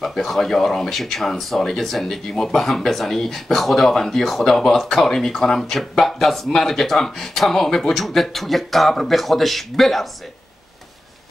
و بخوای آرامش چند ساله زندگیمو به هم بزنی به خداوندی خدا باید کاری می‌کنم که بعد از مرگتم تمام وجودت توی قبر به خودش بلرزه.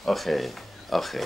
آخه آخه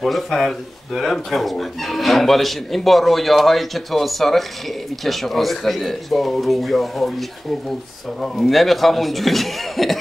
بالا فرد دارم کم آوردی دنبالش این این با رویاهایی که تو سارا خیلی کش و قصد داده. با رویاهای تو و سارا. نمی‌خوام اونجوری.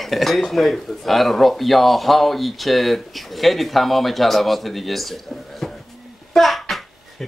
بهش نیفتاد. هر رؤیاهایی که خیلی تمام کلمات دیگه.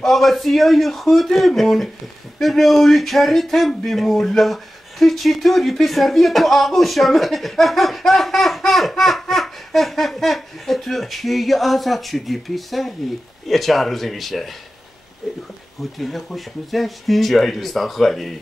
آقا سیای خودمون روی کرتم به مولا. تو چطوری پسر بیا تو آغوشم تو کی آزاد شدی پسری یه چند روزی میشه هتل خوش گذشتی جای دوستان خالی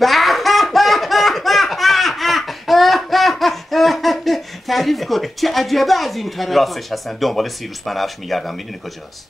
تعریف کن چه عجبه از این طرف راستش هستن دنبال سیروس بنفش میگردم می‌دونی کجاست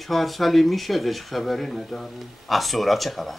چهار ساله میشه ازش خبره ندارم از سهراب چه خبر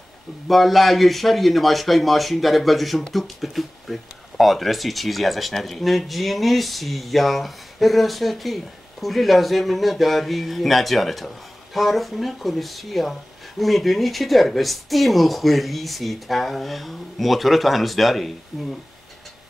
با لعیشر یه نمایشگاه ماشین داره وزشم توپ به توپه آدرسی چیزی ازش نداری؟ نه جینی سیاه راستی پولی لازم نداری. نه جان تو. تعرف نکنه سیاه می‌دونی که در بستیم و خلیسیتم موتور تو هنوز داری؟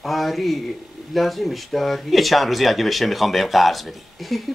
آری. لازمش داری؟ یه چند روزی اگه بشه می‌خوام بهم قرض بدی.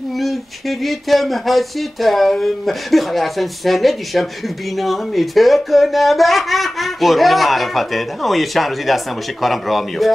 نوکریتم هستم. می‌خوای اصلا سندیشم بینامت کنم. قربون معرفتت اما یه چند روزی دستم باشه کارم راه میفته.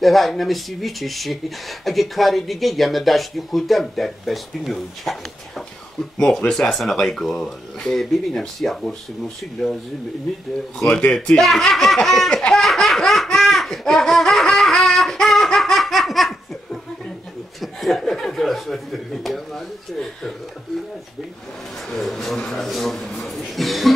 ببینم سیوی چشی اگه کار دیگه یه داشتی خودم در بستی نوکرتم مخلص اصلا آقای گل ببینم سیاه قرص موسی لازم نیده خودتی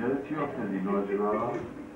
یادت چی افتادی لاجرا؟ خود رحمت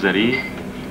نوزری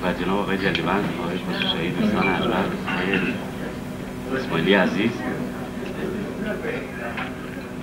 و جناب آقای جلیبند آقای خصوصی دوستان ارجمند آقای اسماعیلی عزیز.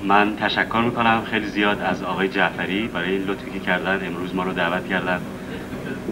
من تشکر می‌کنم خیلی زیاد از آقای جعفری برای این لطفی که کردن. امروز ما رو دعوت کردن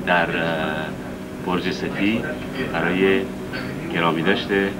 در برج سفی برای گرامی داشته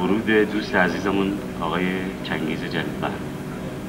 ورود دوست عزیزمون آقای چنگیز جلیبند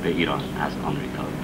به ایران از آمریکا.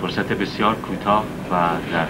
فرصت بسیار کوتاه و در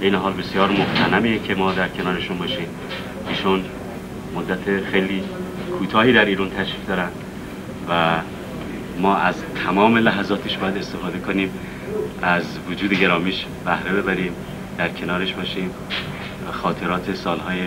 این حال بسیار مغتنمیه که ما در کنارشون باشیم. ایشون مدت خیلی کوتاهی در ایران تشریف دارن و ما از تمام لحظاتش باید استفاده کنیم از وجود گرامیش بهره ببریم در کنارش باشیم خاطرات سالهای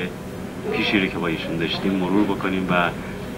پیشی رو که با ایشون داشتیم مرور بکنیم و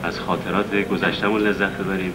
از خاطرات گذشتمون لذت ببریم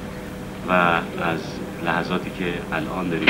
و از لحظاتی که الان داریم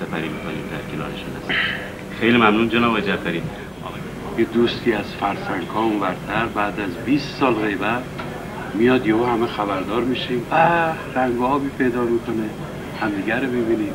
سپری می‌کنیم در کنارشون هستیم خیلی ممنون جناب جعفری. یه دوستی از فرسنگ ها اونورتر بعد از 20 سال غیبت میاد یهو همه خبردار میشیم. اه رنگ و آبی پیدا می‌کنه. همدیگه رو می‌بینیم.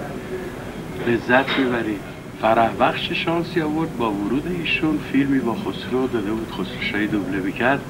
لذت می‌بریم. فرح بخش شانسی آورد با ورود ایشون. فیلمی با خسرو داده بود. خسرو شاهی دوبله می‌کرد.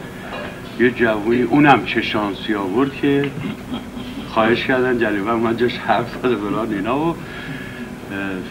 یه جوونی اونم چه شانسی آورد که خواهش کردن جلیبه من جاش حرف زده فلان اینا و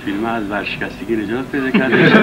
فیلم از ورشکستگی نجات پیدا کرده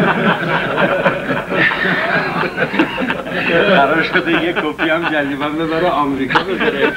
قرار شده یه کپی هم جلیبن ببره آمریکا بذاره.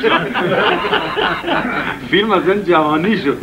فیلم از این جوانی شد.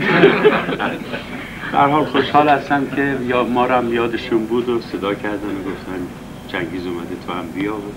در حال خوشحال هستم که یا ما هم یادشون بود و صدا کردن و گفتن چنگیز اومده تو هم بیا و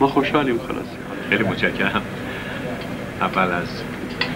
ما خوشحالیم خلاص خیلی متشکرم. اول از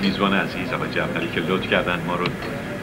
میزبان عزیز آقای جعفری که لطف کردن ما رو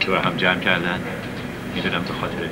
دور هم جمع کردن می‌دونم به خاطر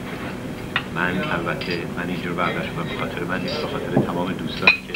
من البته من اینجور برداشت به خاطر من نیست به خاطر تمام دوستانی که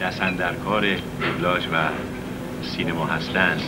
دستن در کار دوبلاژ و سینما هستند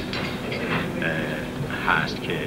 هست که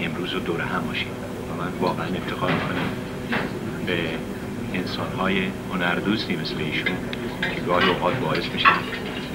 امروز رو دور هم باشیم. و من واقعا افتخار می‌کنم به انسانهای هنردوستی مثل ایشون که گاهی اوقات باعث میشن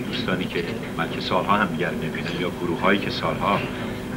دوستانی که بلکه سالها هم دیگر نمی‌بینن یا گروه هایی که سالها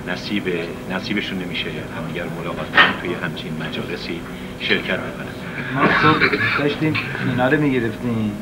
نصیب نصیبشون نمیشه همدیگر رو ملاقات کنن توی همچین مجالسی شرکت می‌کنن ما صبح داشتیم اینا رو می‌گرفتیم.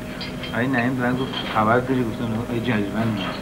آقای نعیم بلند گفت خبر داری؟ گفتم آقای میاد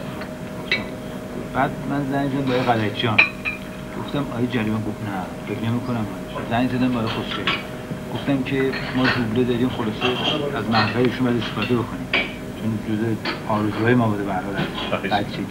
بعد من زنگ زدم با آقای غلطجان گفتم آقای جلیبن گفت نه فکر نمی کنم زنگ زدم با آقای گفتم که ما دوبله داریم خلاصه از منفعشون باید استفاده بکنیم. چون جزء آرزوهای ما بوده به هر حال. از بچگی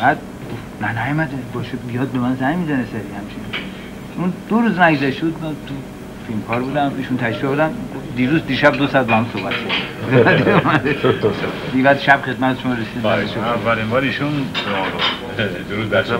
بعد نه نیومده. باشه بیاد به من زنگ می‌زنه سری همچین. اون دو روز نگذشته بود من تو فیلم کار بودم ایشون تشریف بودم دیروز دیشب دو ساعت با هم صحبت کردیم. دیگه شب خدمت شما رسیدم اولین بار ایشون درود بر شما.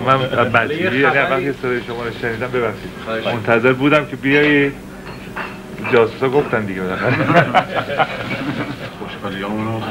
من یعنی وقتی صدای شما رو شنیدم ببخشید. منتظر بودم که بیایی جاسوسا گفتن دیگه بالاخره. خوشحالیامون رو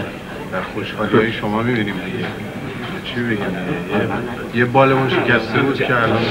در خوشحالی های شما می‌بینیم دیگه. چی بگیم یه- یه بالمون شکسته بود که الان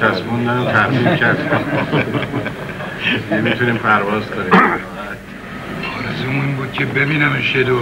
چسبوندن ترمیم کردیم نمی‌تونیم پرواز کنیم. آرزومون این بود که ببینمش یه دو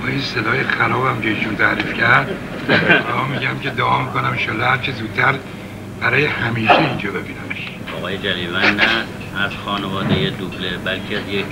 با این صدای خرابم که ایشون تعریف کرد. دعا میگم که دعا می‌کنم انشالله هر چه زودتر برای همیشه اینجا ببینمش. آقای جلیون نه از خانواده دوبله بلکه از یک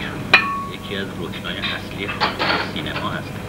یکی از رکنای اصلی خانواده سینما هست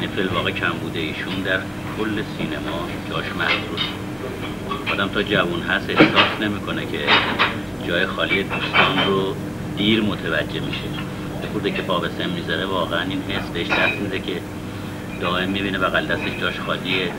یعنی فی الواقع کم بوده ایشون در کل سینما جاش محفوظ آدم تا جوون هست احساس نمی‌کنه که جای خالی دوستان رو دیر متوجه میشه. خورده که پا می‌ذاره واقعا این حس بهش دست میده که دائم می‌بینه بغل دستش جاش خالیه.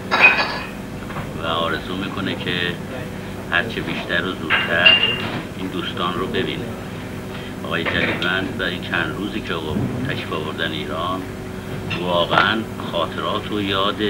و آرزو می‌کنه که هرچه بیشتر و زودتر این دوستان رو ببینه. آقای جلیبند و این چند روزی که تشریف آوردن ایران واقعا خاطرات و یاد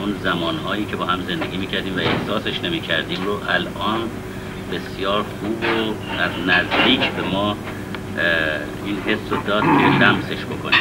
اون زمانهایی که با هم زندگی می‌کردیم و احساسش نمی‌کردیم رو الان بسیار خوب و از نزدیک به ما این حس رو داد که لمسش بکنیم.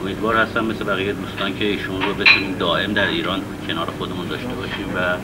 امیدوار هستم مثل بقیه دوستان که ایشون رو بتونیم دائم در ایران کنار خودمون داشته باشیم و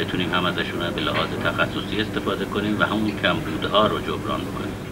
بتونیم هم ازشون به لحاظ تخصصی استفاده کنیم و همون کمبودها رو جبران بکنیم.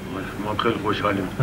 ما خیلی خوشحالیم.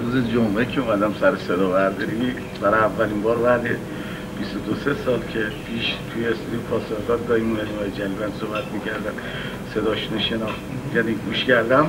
روز جمعه که اومدم سر صدا برداری برای اولین بار بعد 22 سه سال که پیش توی استودیو پاسارگاد گاهی اومدیم و جلبن صحبت می‌کردن صداش نشناخت یعنی گوش کردم.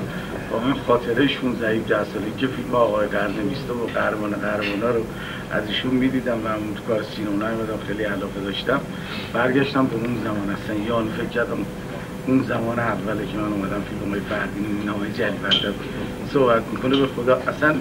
با این خاطره 16 17 سالی که فیلم آقای قرن بیسته و قهرمان قهرمانا رو از ایشون می‌دیدم و تو کار سینما خیلی علاقه داشتم. برگشتم به اون زمان اصلا یان فکر کردم اون زمان اوله که من اومدم فیلم های فردین نامه جلبنده صحبت می‌کنه به خدا. اصلا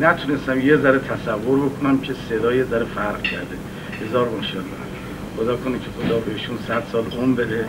نتونستم یه ذره تصور بکنم که صدا یه ذره فرق کرده. هزار ماشاءالله. خدا کنه که خدا بهشون صد سال عمر بده.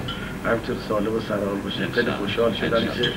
همینطور سالم و سرحال باشه. خیلی خوشحال شدم که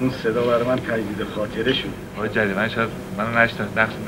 اون صدا برای من تجدید خاطره شد. آقای جدی من شاید منو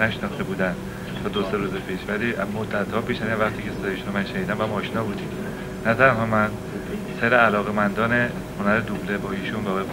نشناخته بودن تا دو سه روز پیش. ولی مدت ها پیش یعنی وقتی که صدایشون رو من شنیدم و آشنا بودیم. نه تنها من سر علاقه مندان هنر دوبله با ایشون با آقای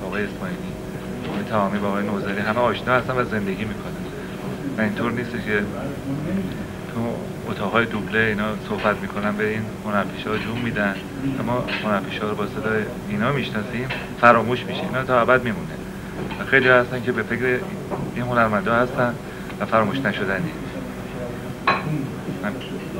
با آقای اسماعیلی تمامی با آقای نوزری همه آشنا هستن و زندگی می‌کنن. و اینطور نیست که تو اتاقهای دوبله اینا صحبت می‌کنن به این هنرپیشه جون میدن. اما هنرپیشه رو با صدای اینا می‌شناسیم فراموش میشه اینا تا ابد میمونه. و خیلی هستن که به فکر این هنرمندا هستن و فراموش نشدنی.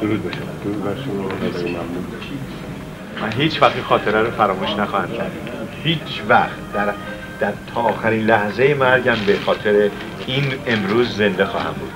درود باشه درود بر من هیچ وقت خاطره رو فراموش نخواهم کرد. هیچ وقت. در در تا آخرین لحظه مرگم به خاطر این امروز زنده خواهم بود.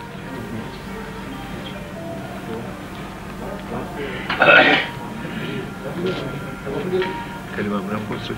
خیلی ممنونم. جان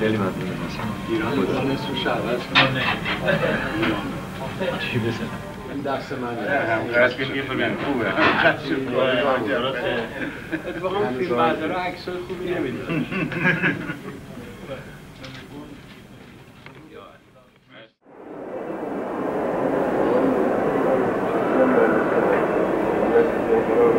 خیلی ممنونم. ایران نصفش عوض کنه چی بزنم؟ دست من قصد که یه فیلم خوبه اتفاقا فیلم برداره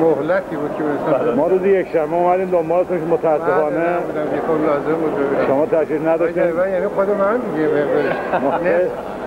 مهلتی بود که برسن ما روز یک شنبه اومدیم دنبالتون که متاسفانه. یه خود لازم بود شما تشریف نداشتین؟ یعنی خود من دیگه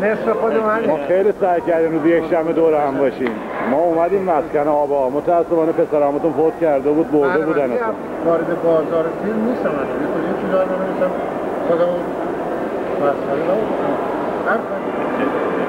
نصف- خود من ما خیلی سعی کردیم روز یک شنبه دور هم باشیم. ما اومدیم مسکن آبا. متاسفانه پسرامتون فوت کرده بود برده بودن اصلا. وارد بازار فیلم نیستم من یه چیزا رو نمیستم خودم مسئله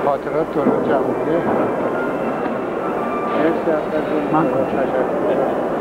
خاطرات تو رو از من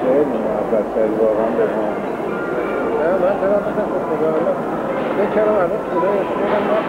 خیلی محبت کردی واقعا به ما نه من دارم مثلا خدا الله یک کلم الان خدا اسمم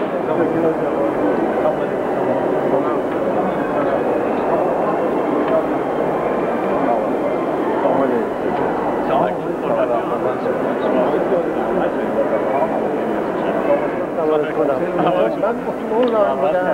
من اون راه بودم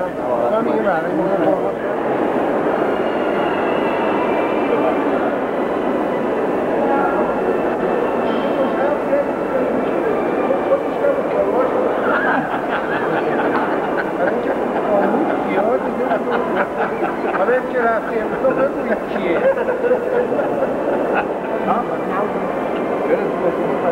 من این برای